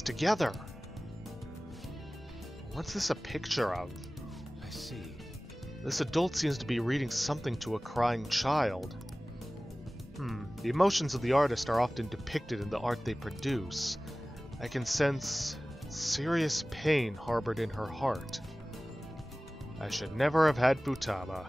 Yeah. Together. What's this a picture of? I see. This adult seems to be reading something to a crying child. Hmm, the emotions of the artist are often depicted in the art they produce. I can sense serious pain harbored in her heart. I should never have had Futaba.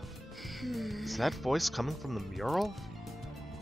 Is that voice coming from the mural?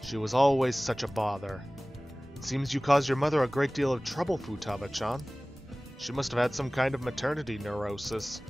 She was always such a bother. It seems you caused your mother a great deal of trouble, Futaba-chan. She must have had some kind of maternity neurosis.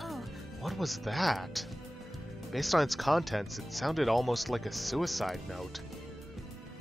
Oh, What was that? Based on its contents, it sounded almost like a suicide note.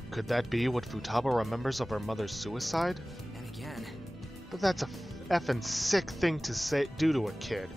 Could that be what Futaba remembers of her mother's suicide? And again. But that's a effing sick thing to say do to a kid.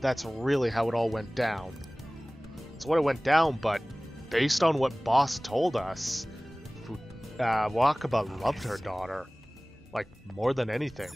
That's really how it all went down. It's what it went down, but based on what Boss told us, uh, Wakaba loved her daughter. Like, more than anything.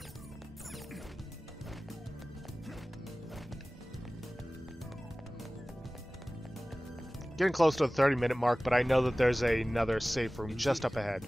Getting close to the 30 minute mark, but I know that there's another safe room just up ahead.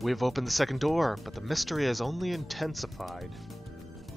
We've opened the second door, but the mystery has only intensified.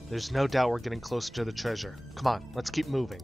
There's no doubt we're getting closer to the treasure. Come on, let's keep moving.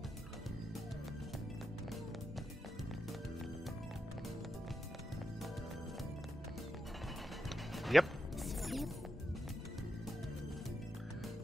Yep.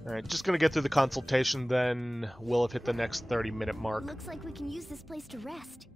Alright, just gonna get through the consultation, then we'll have hit the next 30 minute mark. looks like we can use this place to rest.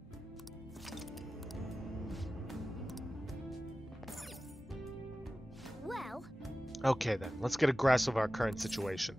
Okay then, let's get a grasp of our current situation.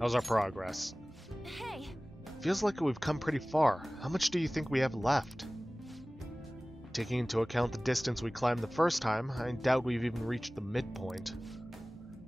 How's our progress? hey, Feels like we've come pretty far. How much do you think we have left? Taking into account the distance we climbed the first time, I doubt we've even reached the midpoint.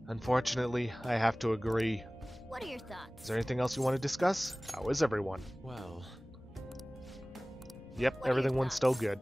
Unfortunately, I have to agree. what are your thoughts? Is there anything else you want to discuss? How is everyone? Well, Yep, What everything went still good.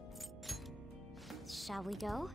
Shall we go?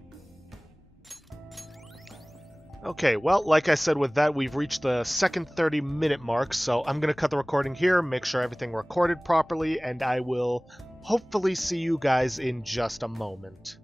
Okay, well, like I said with that, we've reached the second 30 minute mark, so I'm going to cut the recording here, make sure everything recorded properly, and I will hopefully see you guys in just a moment.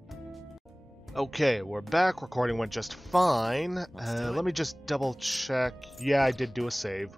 Okay, we're back. Recording went just fine. Uh, let me just double check. Yeah, I did do a save.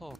Oh.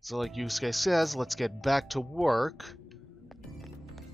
So, like Yusuke says, let's get back to work.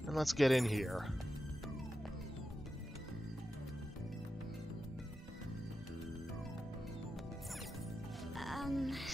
And let's get in here.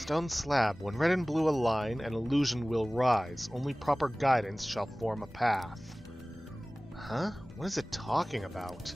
Stone slab. When red and blue align, an illusion will rise. Only proper guidance shall form a path. Huh? What is it talking about?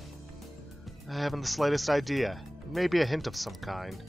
I haven't the slightest idea. It may be a hint of some kind.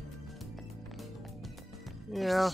Yeah.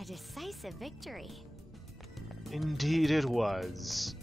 A decisive victory. indeed it was.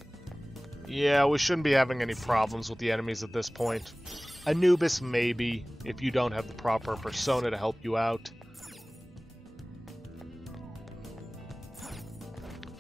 Yeah, we shouldn't be having any problems with the enemies at this point. Anubis, maybe, if you don't have the proper persona to help you out.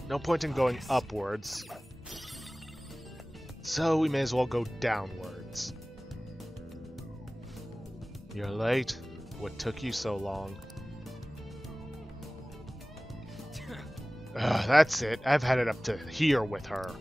No point in going upwards. So we may as well go downwards. You're late. What took you so long? Ugh, that's it. I've had it up to here with her.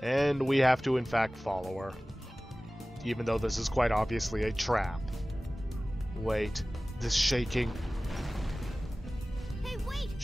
And we have to, in fact, follow her. Even though this is quite obviously a trap. Wait, this shaking.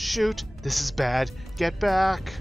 Shoot! This is bad. Get back!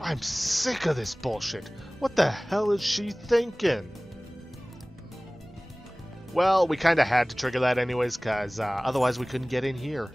I'm sick of this bullshit. What the hell is she thinking? Well, we kind of had to trigger that anyways, because uh, otherwise we couldn't get in here.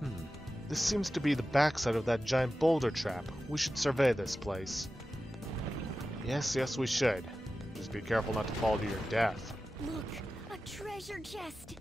Hmm. This seems to be the backside of that giant boulder trap. We should survey this place. Yes, yes, we should. Just be careful not to fall to your death. Look, a treasure chest.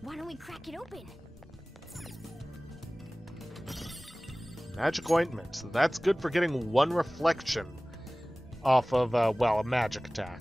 Why don't we crack it open? Magic ointment. That's good for getting one reflection off of, uh, well, a magic attack.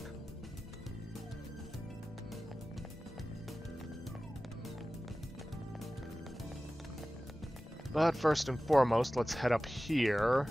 But first and foremost, let's head up here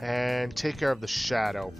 and take care of the shadow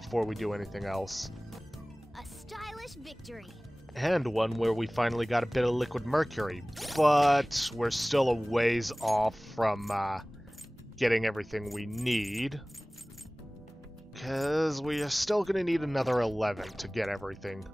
before we do anything else. A stylish victory. And one where we finally got a bit of liquid mercury, but we're still a ways off from uh, getting everything we need. Because we are still going to need another 11 to get everything.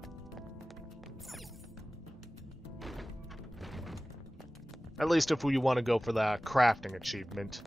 At least if we want to go for the crafting achievement.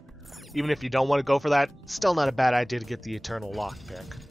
Even if you don't want to go for that, still not a bad idea to get the Eternal Lockpick.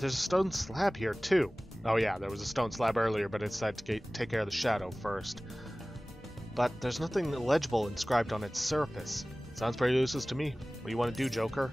There's a stone slab here, too. Oh yeah, there was a stone slab earlier, but I decided to take care of the shadow first. But there's nothing legible inscribed on its surface. Sounds pretty useless to me. What do you want to do, Joker?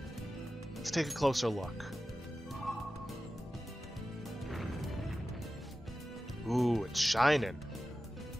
Let's take a closer look. Ooh, it's shining.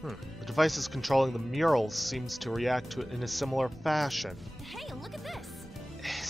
Hmm. The is controlling the murals seems to react to it in a similar fashion. hey, look at this.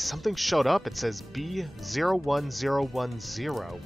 Something showed up. It says B01010.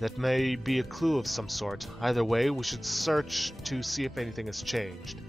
That may be a clue of some sort. Either way, we should search to see if anything has changed.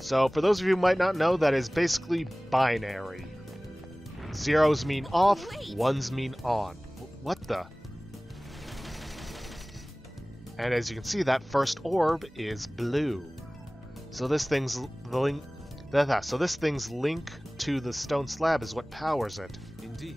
So, for those of you who might not know, that is basically binary. Zeros mean off, ones mean on. What the? And as you can see, that first orb is blue. So this thing's l- the link. that- that- So this thing's link to the stone slab is what powers it. Indeed.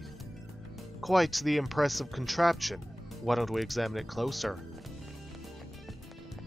Quite the impressive contraption. Why don't we examine it closer?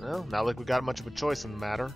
Well, not like we got much of a choice in the matter.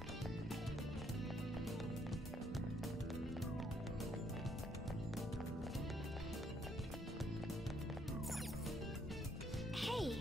Hey,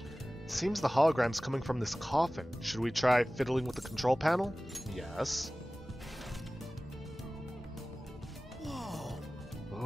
Seems the hologram's coming from this coffin. Should we try fiddling with the control panel? Yes.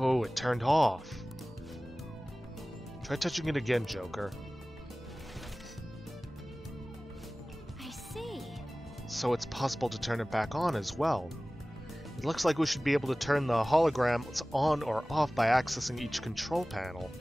Oh, it turned off. Try touching it again, Joker. I see. So it's possible to turn it back on as well. It looks like we should be able to turn the holograms on or off by accessing each control panel.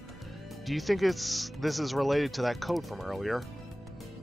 Do you think it's this is related to that code from earlier?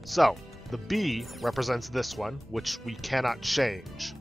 So, the B represents this one, which we cannot change.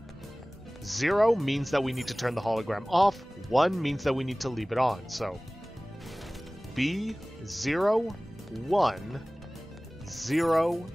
Zero means that we need to turn the hologram off, one means that we need to leave it on. So, B, zero, one, zero,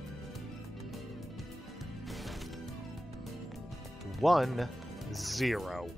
one zero.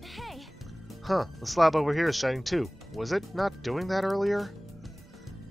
Hey, Huh, the slab over here is shining too. Was it not doing that earlier?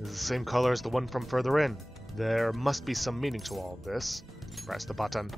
It's the same color as the one from further in. There must be some meaning to all of this. Press the button.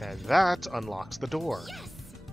And that unlocks the door. yes.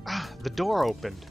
Ah, the door opened.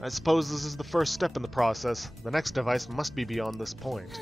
I suppose this is the first step in the process. The next device must be beyond this point.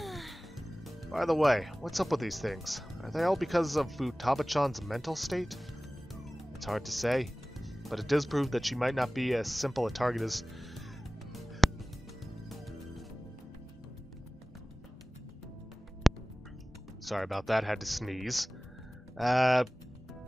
By the way, what's up with these things? Are they all because of Futaba-chan's mental state? It's hard to say, but it does prove that she might not be as simple a target as... Sorry about that, had to sneeze. Uh,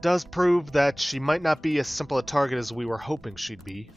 does prove that she might not be as simple a target as we were hoping she'd be.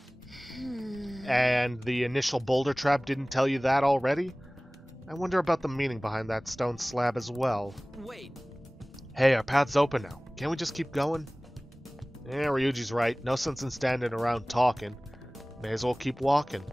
Hmm. And the initial boulder trap didn't tell you that already? I wonder about the meaning behind that stone slab as well. Wait. Hey, our path's open now. Can't we just keep going? Yeah, Ryuji's right. No sense in standing around talking. May as well keep walking.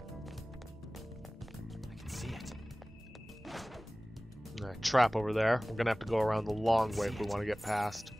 Trap over there. We're gonna have to go around the long way if we want to get past.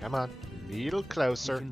Come on, a little closer.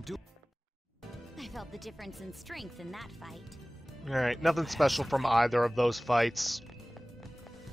I felt the difference in strength in that fight. Alright, nothing special from either of those fights.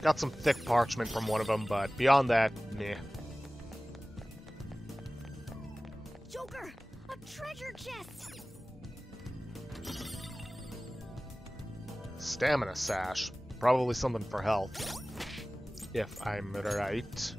Got some thick parchment from one of them, but beyond that, meh. Stamina sash. Probably something for health. If I'm right.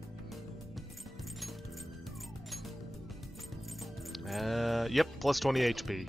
Uh, yep, plus 20 HP.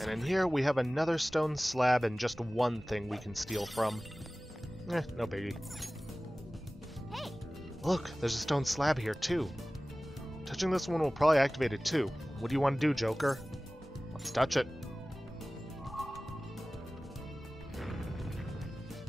And in here we have another stone slab and just one thing we can steal from. Eh, no biggie. Hey! Look, there's a stone slab here too. Touching this one will probably activate it too. What do you want to do, Joker? Let's touch it.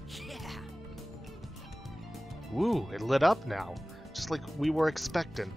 Yeah! Ooh, it lit up now, just like we were expecting.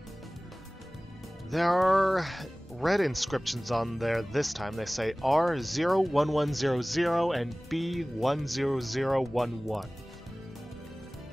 There are red inscriptions on there this time. They say R01100 and B10011.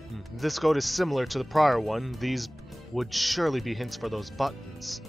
Hmm, This code is similar to the prior one. These would surely be hints for those buttons.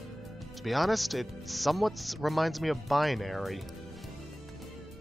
To be honest, it somewhat reminds me of binary.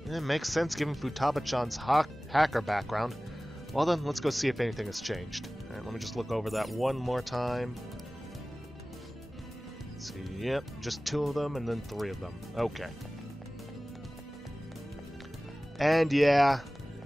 It makes sense given Futaba-chan's ha- hacker background. Well then, let's go see if anything has changed. Let me just look over that one more time. Let's see, yep, just two of them and then three of them. Okay. And yeah,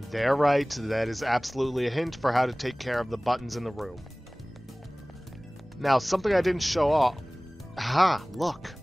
they're right. That is absolutely a hint for how to take care of the buttons in the room. Now, something I didn't show off. Aha, look.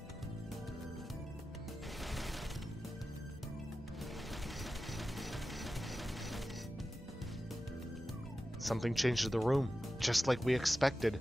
Something changed to the room, just like we expected.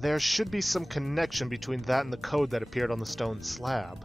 There should be some connection between that and the code that appeared on the stone slab.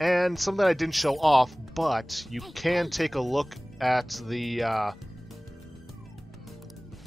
And something I didn't show off, but you can take a look at the uh,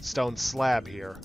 stone slab here.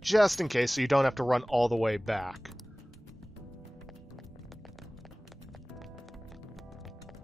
Just in case, so you don't have to run all the way back.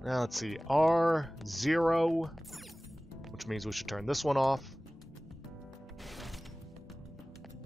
Now let's see, R0, which means we should turn this one off.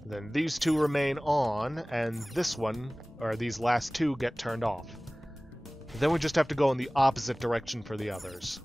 Then these two remain on, and this one, or these last two, get turned off. Then we just have to go in the opposite direction for the others.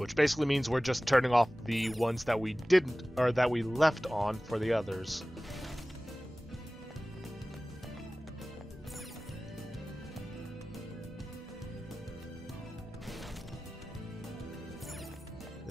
Which basically means we're just turning off the ones that we didn't, or that we left on for the others.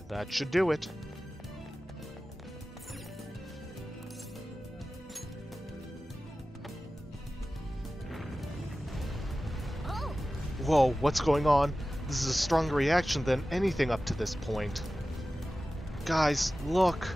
That should do it. Oh! Whoa, what's going on? This is a stronger reaction than anything up to this point. Guys, look!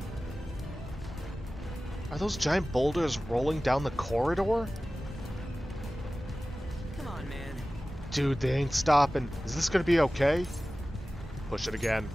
Are those giant boulders rolling down the corridor? Come on, man. Dude, they ain't stopping. Is this gonna be okay? Push it again.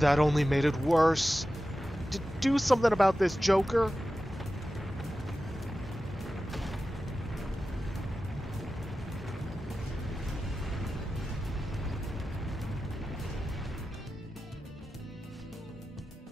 That only made it worse. D- do something about this, Joker.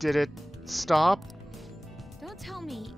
Did it stop? Don't tell me.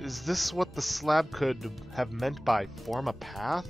Is this what the slab could have meant by form a path?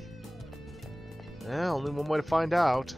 Eh, only one way to find out.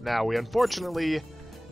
Now, we unfortunately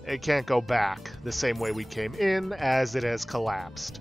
it can't go back the same way we came in as it has collapsed.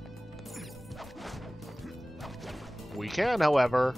We can, however.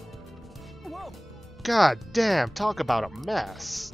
Whoa! God damn, talk about a mess.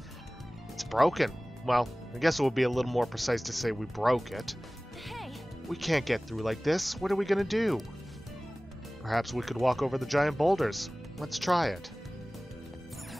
It's broken. Well, I guess it would be a little more precise to say we broke it. Hey! We can't get through like this. What are we gonna do? Perhaps we could walk over the giant boulders. Let's try it.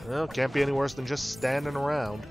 Well, can't be any worse than just standing around.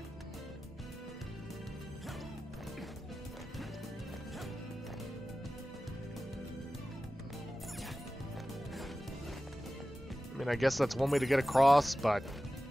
I mean, I guess that's one way to get across, but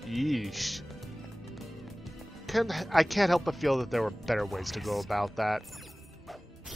yeesh. Can't, I can't help but feel that there were better ways to go about that.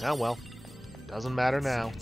Ah well, doesn't matter now.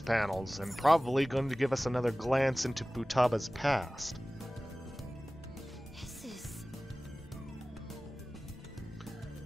Panels, and probably going to give us another glance into Futaba's past.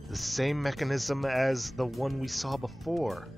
The same mechanism as the one we saw before.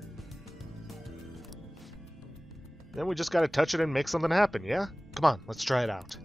Then we just gotta touch it and make something happen, yeah? Come on, let's try it out.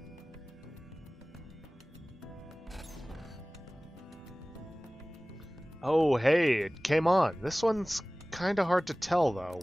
Oh, hey, it came on. This one's kinda hard to tell, though.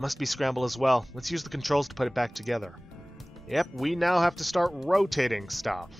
Must be scramble as well. Let's use the controls to put it back together. Yep, we now have to start rotating stuff.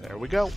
There we go.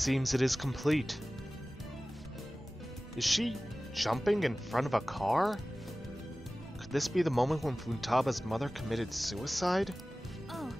Seems it is complete. Is she jumping in front of a car? Could this be the moment when Futaba's mother committed suicide? Oh,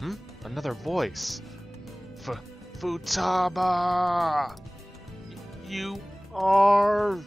Hmm? Another voice. F Futaba! Y- You are...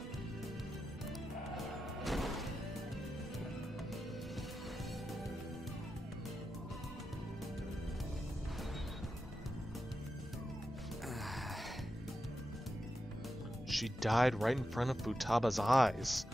died right in front of Futaba's eyes.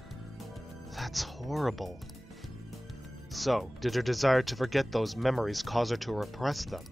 That's horrible. So, did her desire to forget those memories cause her to repress them?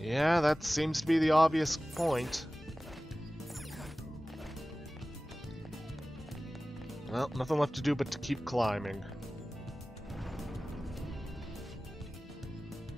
Yeah, that seems to be the obvious point. Well, nothing left to do but to keep climbing.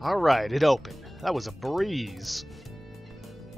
Alright, it opened. That was a breeze.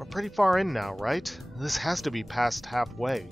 We're pretty far in now, right? This has to be past halfway.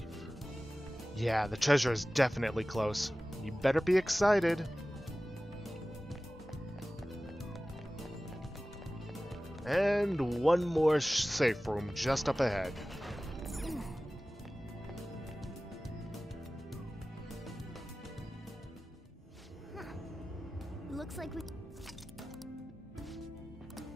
Yeah, the treasure is definitely close. You better be excited. And one more safe room just up ahead.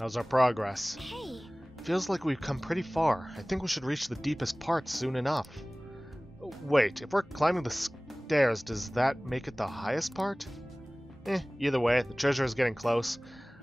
How's our progress? hey, Feels like we've come pretty far. I think we should reach the deepest part soon enough. Wait, if we're climbing the stairs, does that make it the highest part? Eh, either way, the treasure is getting close.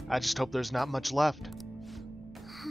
I just hope there's not much left.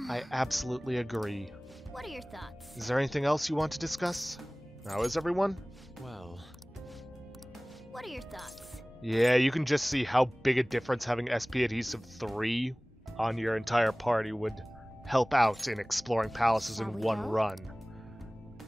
I absolutely agree. what are your thoughts? Is there anything else you want to discuss? How is everyone? Well, What are your thoughts? Yeah, you can just see how big a difference having SP Adhesive 3 on your entire party would help out in exploring palaces in one go? run.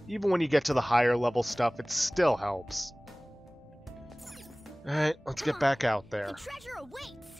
Even when you get to the higher level stuff, it still helps. Alright, let's Come get back out The there. treasure awaits!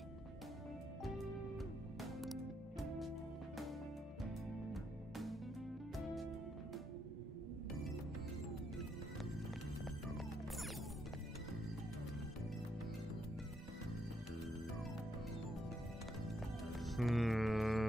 Hmm.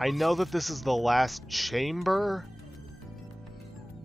I know that this is the last chamber,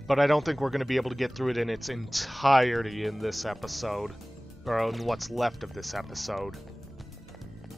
but I don't think we're going to be able to get through it in its entirety in this episode, or in what's left of this episode.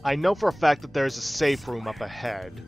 I know for a fact that there's a safe room up ahead.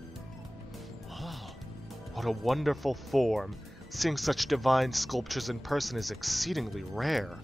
What a wonderful form. Seeing such divine sculptures in person is exceedingly rare.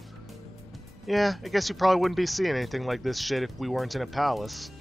Yeah, I guess you probably wouldn't be seeing anything like this shit if we weren't in a palace.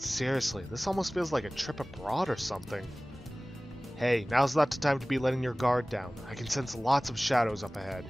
Seriously, this almost feels like a trip abroad or something. Hey, now's not the time to be letting your guard down. I can sense lots of shadows up ahead.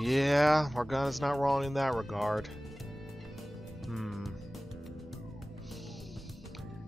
Yeah, Morgana's not wrong in that regard. Hmm.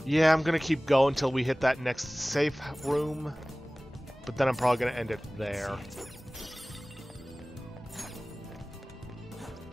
Yeah, I'm gonna keep going until we hit that next safe room. But then I'm probably gonna end it there.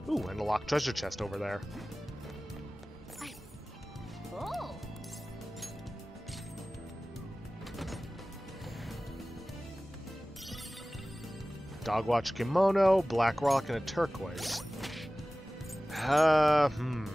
Ooh, and a locked treasure chest over there. Dogwatch kimono, black rock, and a turquoise. Uh, hmm.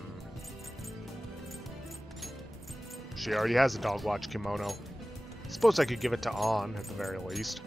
She already has a Dogwatch kimono. Suppose I could give it to Ann, at the very least.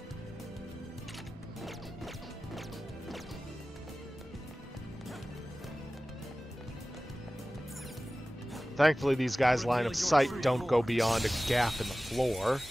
Thankfully, these guys' line of sight don't go beyond a gap in the floor.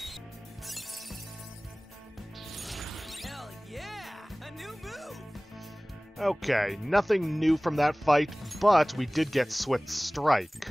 Okay, nothing new from that fight, but we did get Swift Strike.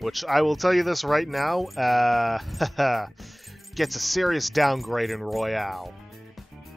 Which I will tell you this right now, uh, gets a serious downgrade in Royal.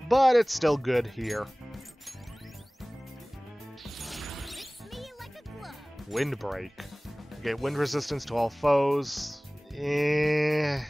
But it's still good here. Windbreak. Okay, wind resistance to all foes. Eh.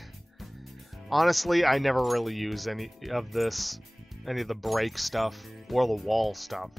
Honestly, I never really use any of this, any of the break stuff, or the wall stuff.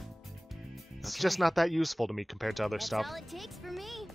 It's just not that useful to me compared to other That's stuff. all it takes for me.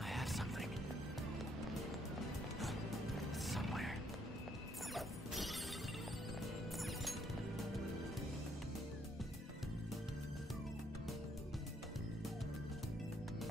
I have something. Somewhere.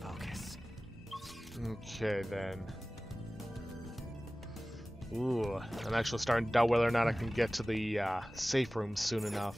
Focus. Okay, then. Ooh, I'm actually starting to doubt whether or not I can get to the uh, safe room soon enough.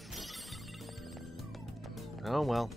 Oh well.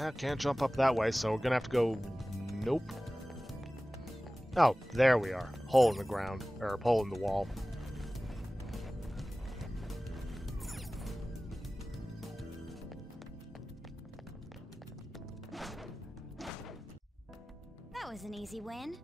I can't jump up that way, so we're gonna have to go. Nope. Oh, there we are. Hole in the ground, or hole in the wall. That was an easy win.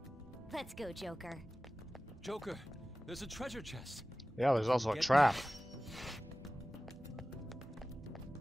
Let's go, Joker. Joker, there's a treasure chest. Yeah, there's also a Get- trap.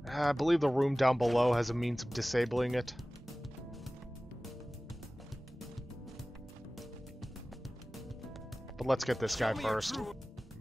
Uh, I believe the room down below has a means of disabling it. But let's get this guy Show me your first.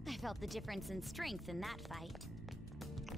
I felt the difference in strength in that fight.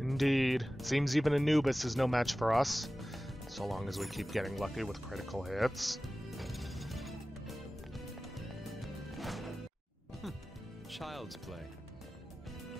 Indeed. Seems even Anubis is no match for us. So long as we keep getting lucky with critical hits. Child's play.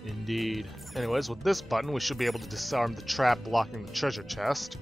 Indeed. Anyways, with this button, we should be able to disarm the trap blocking the treasure chest.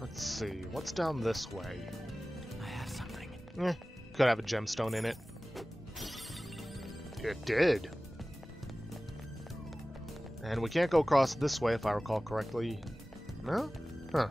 Let's see, what's down this way? I have something. Eh, could have a gemstone in it. It did. And we can't go across this way, if I recall correctly. No? Huh.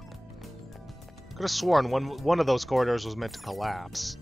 Could have sworn one one of those corridors was meant to collapse.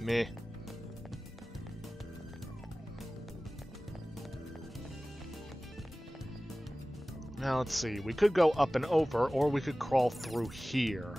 Meh. Now let's see. We could go up and over, or we could crawl through here.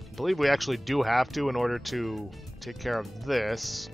I believe we actually do have to in order to take care of this.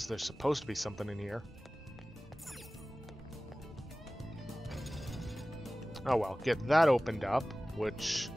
At least there's supposed to be something in here. Oh well, get that opened up, which...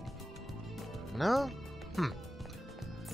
No? Hmm.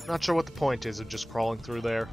Not sure what the point is of just crawling through there.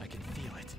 I can feel it.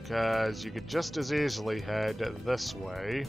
Because you could just as easily head this way.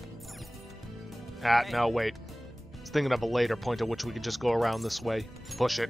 Ah, no, wait. Thinking of a later point at which we could just go around this way. Push it.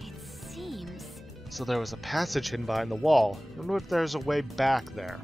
It seems. So there was a passage hidden behind the wall. I wonder if there's a way back there.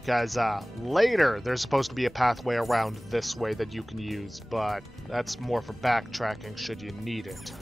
Because uh, later, there's supposed to be a pathway around this way that you can use, but that's more for backtracking should you need it.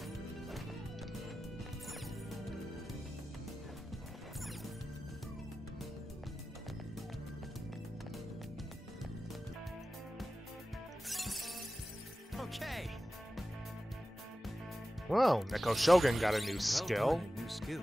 Well, Neko Shogun got a new skill. a new skill.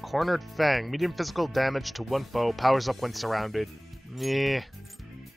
Cornered Fang. Medium physical damage to one foe. Powers up when surrounded. Meh.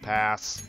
Pass.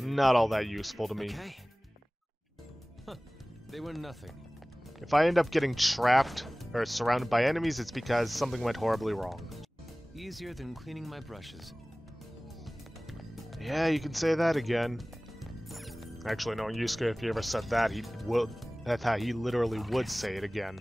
Not all that useful to me. Okay. Huh. They were nothing. If I end up getting trapped or surrounded by enemies, it's because something went horribly wrong. Easier than cleaning my brushes. Yeah, you can say that again. Actually, knowing Yusuke, if he ever said that, he would. That's how he literally would say it again.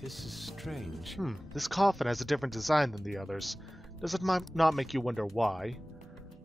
This is strange. Hmm, this coffin has a different design than the others. Does it not make you wonder why?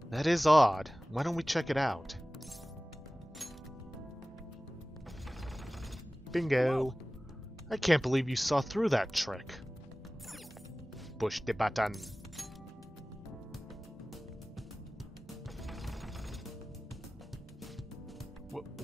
That is odd. Why don't we check it out? Bingo. I can't believe you saw through that trick. Push the button.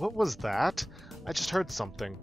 What was that? I just heard something.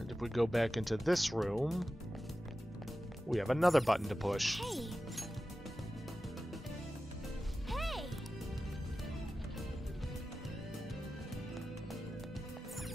And if we go back into this room, we have another button to push. Hey. Hey.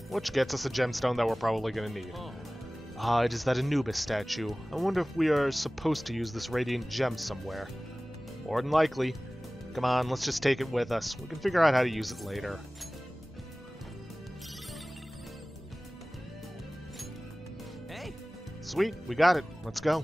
Which gets us a gemstone that we're probably going to need. Oh, Ah, it is that Anubis statue. I wonder if we are supposed to use this radiant gem somewhere. More than likely. Come on, let's just take it with us. We can figure out how to use it later. Hey. Sweet, we got it. Let's go.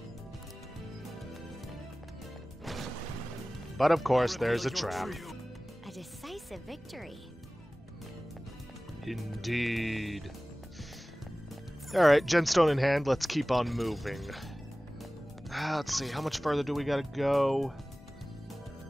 But of course, there's a trap. A decisive victory. Indeed. Alright, gemstone in hand, let's keep on moving. Ah, let's see, how much further do we gotta go?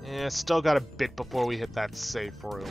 Yeah, still got a bit before we hit that safe room.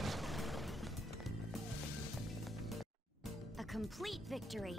A complete victory.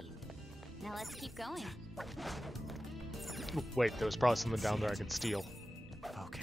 Now let's keep going. Wait, there was probably something down there I could steal. okay.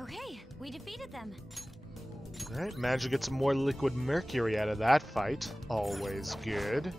Okay, we defeated them. Alright, managed to get some more liquid mercury out of that fight. Always good.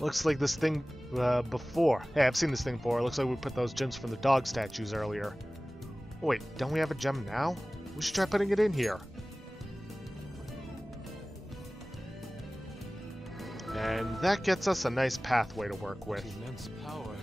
Looks like this thing uh, before. Hey, I've seen this thing before. It Looks like we put those gems from the dog statues earlier. Wait, don't we have a gem now? We should try putting it in here. And that gets us a nice pathway to work with. Immense power.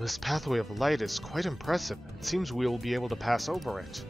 This pathway of light is quite impressive. It seems we will be able to pass over it.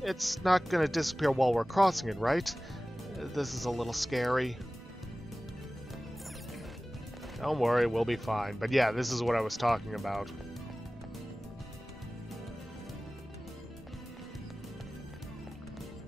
It's not going to disappear while we're crossing it, right? This is a little scary. Don't worry, we'll be fine. But yeah, this is what I was talking about.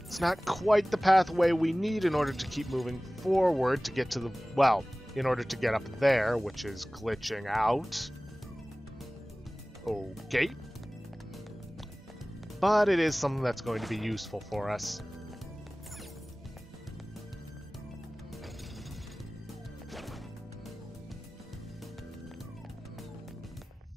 It's not quite the pathway we need in order to keep moving forward to get to the... Well, in order to get up there, which is glitching out. Okay. But it is something that's going to be useful for us.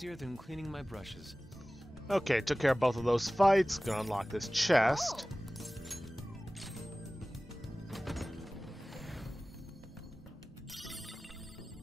Easier than cleaning my brushes. Okay, took care of both of those fights. Gonna unlock this chest.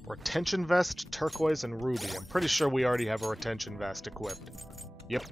Retention vest, turquoise, and ruby. I'm pretty sure we already have a retention vest equipped. Yep.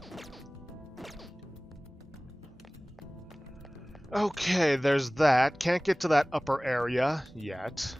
Okay, there's that. Can't get to that upper area yet.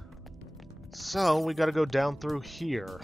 So, we gotta go down through here.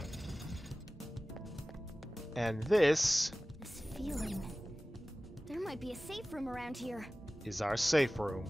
And this This feeling. There might be a safe room around here. is our safe room.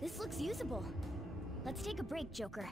This looks usable. Let's take a break, Joker.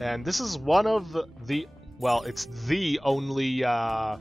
And this is one of the, well, it's the only uh,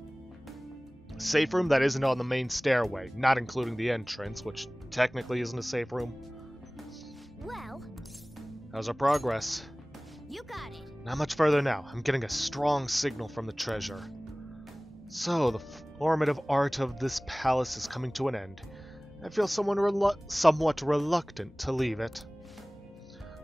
safe room that isn't on the main stairway, not including the entrance, which technically isn't a safe room. Well, How's our progress? you got it. Not much further now. I'm getting a strong signal from the treasure. So, the formative art of this palace is coming to an end. I feel someone relu- somewhat reluctant to leave it.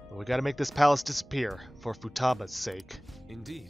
But we gotta make this palace disappear, for Futaba's sake. Indeed.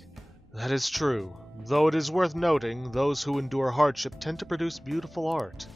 That is true. Though it is worth noting, those who endure hardship tend to produce beautiful art.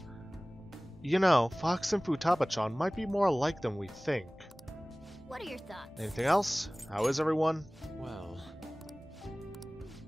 You know, Fox and Futaba-chan might be more alike than we think. What are your thoughts? Anything else? How is everyone? Well,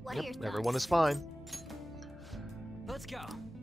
What are Yep, your thoughts? everyone is fine. Let's go.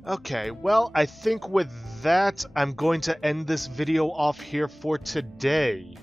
Okay, well, I think with that, I'm going to end this video off here for today.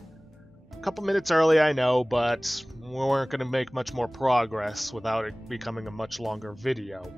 A couple minutes early, I know, but we weren't going to make much more progress without it becoming a much longer video.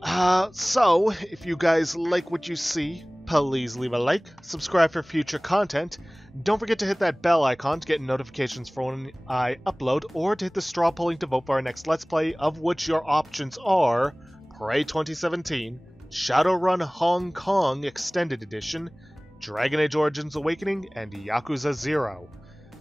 Uh, so, if you guys like what you see, please leave a like, subscribe for future content, don't forget to hit that bell icon to get notifications for when I upload, or to hit the straw polling to vote for our next Let's Play, of which your options are Prey 2017, Shadowrun Hong Kong Extended Edition, Dragon Age Origins Awakening, and Yakuza 0.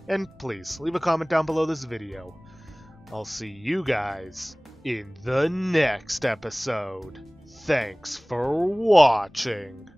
And please, leave a comment down below this video. I'll see you guys in the next episode. Thanks for watching.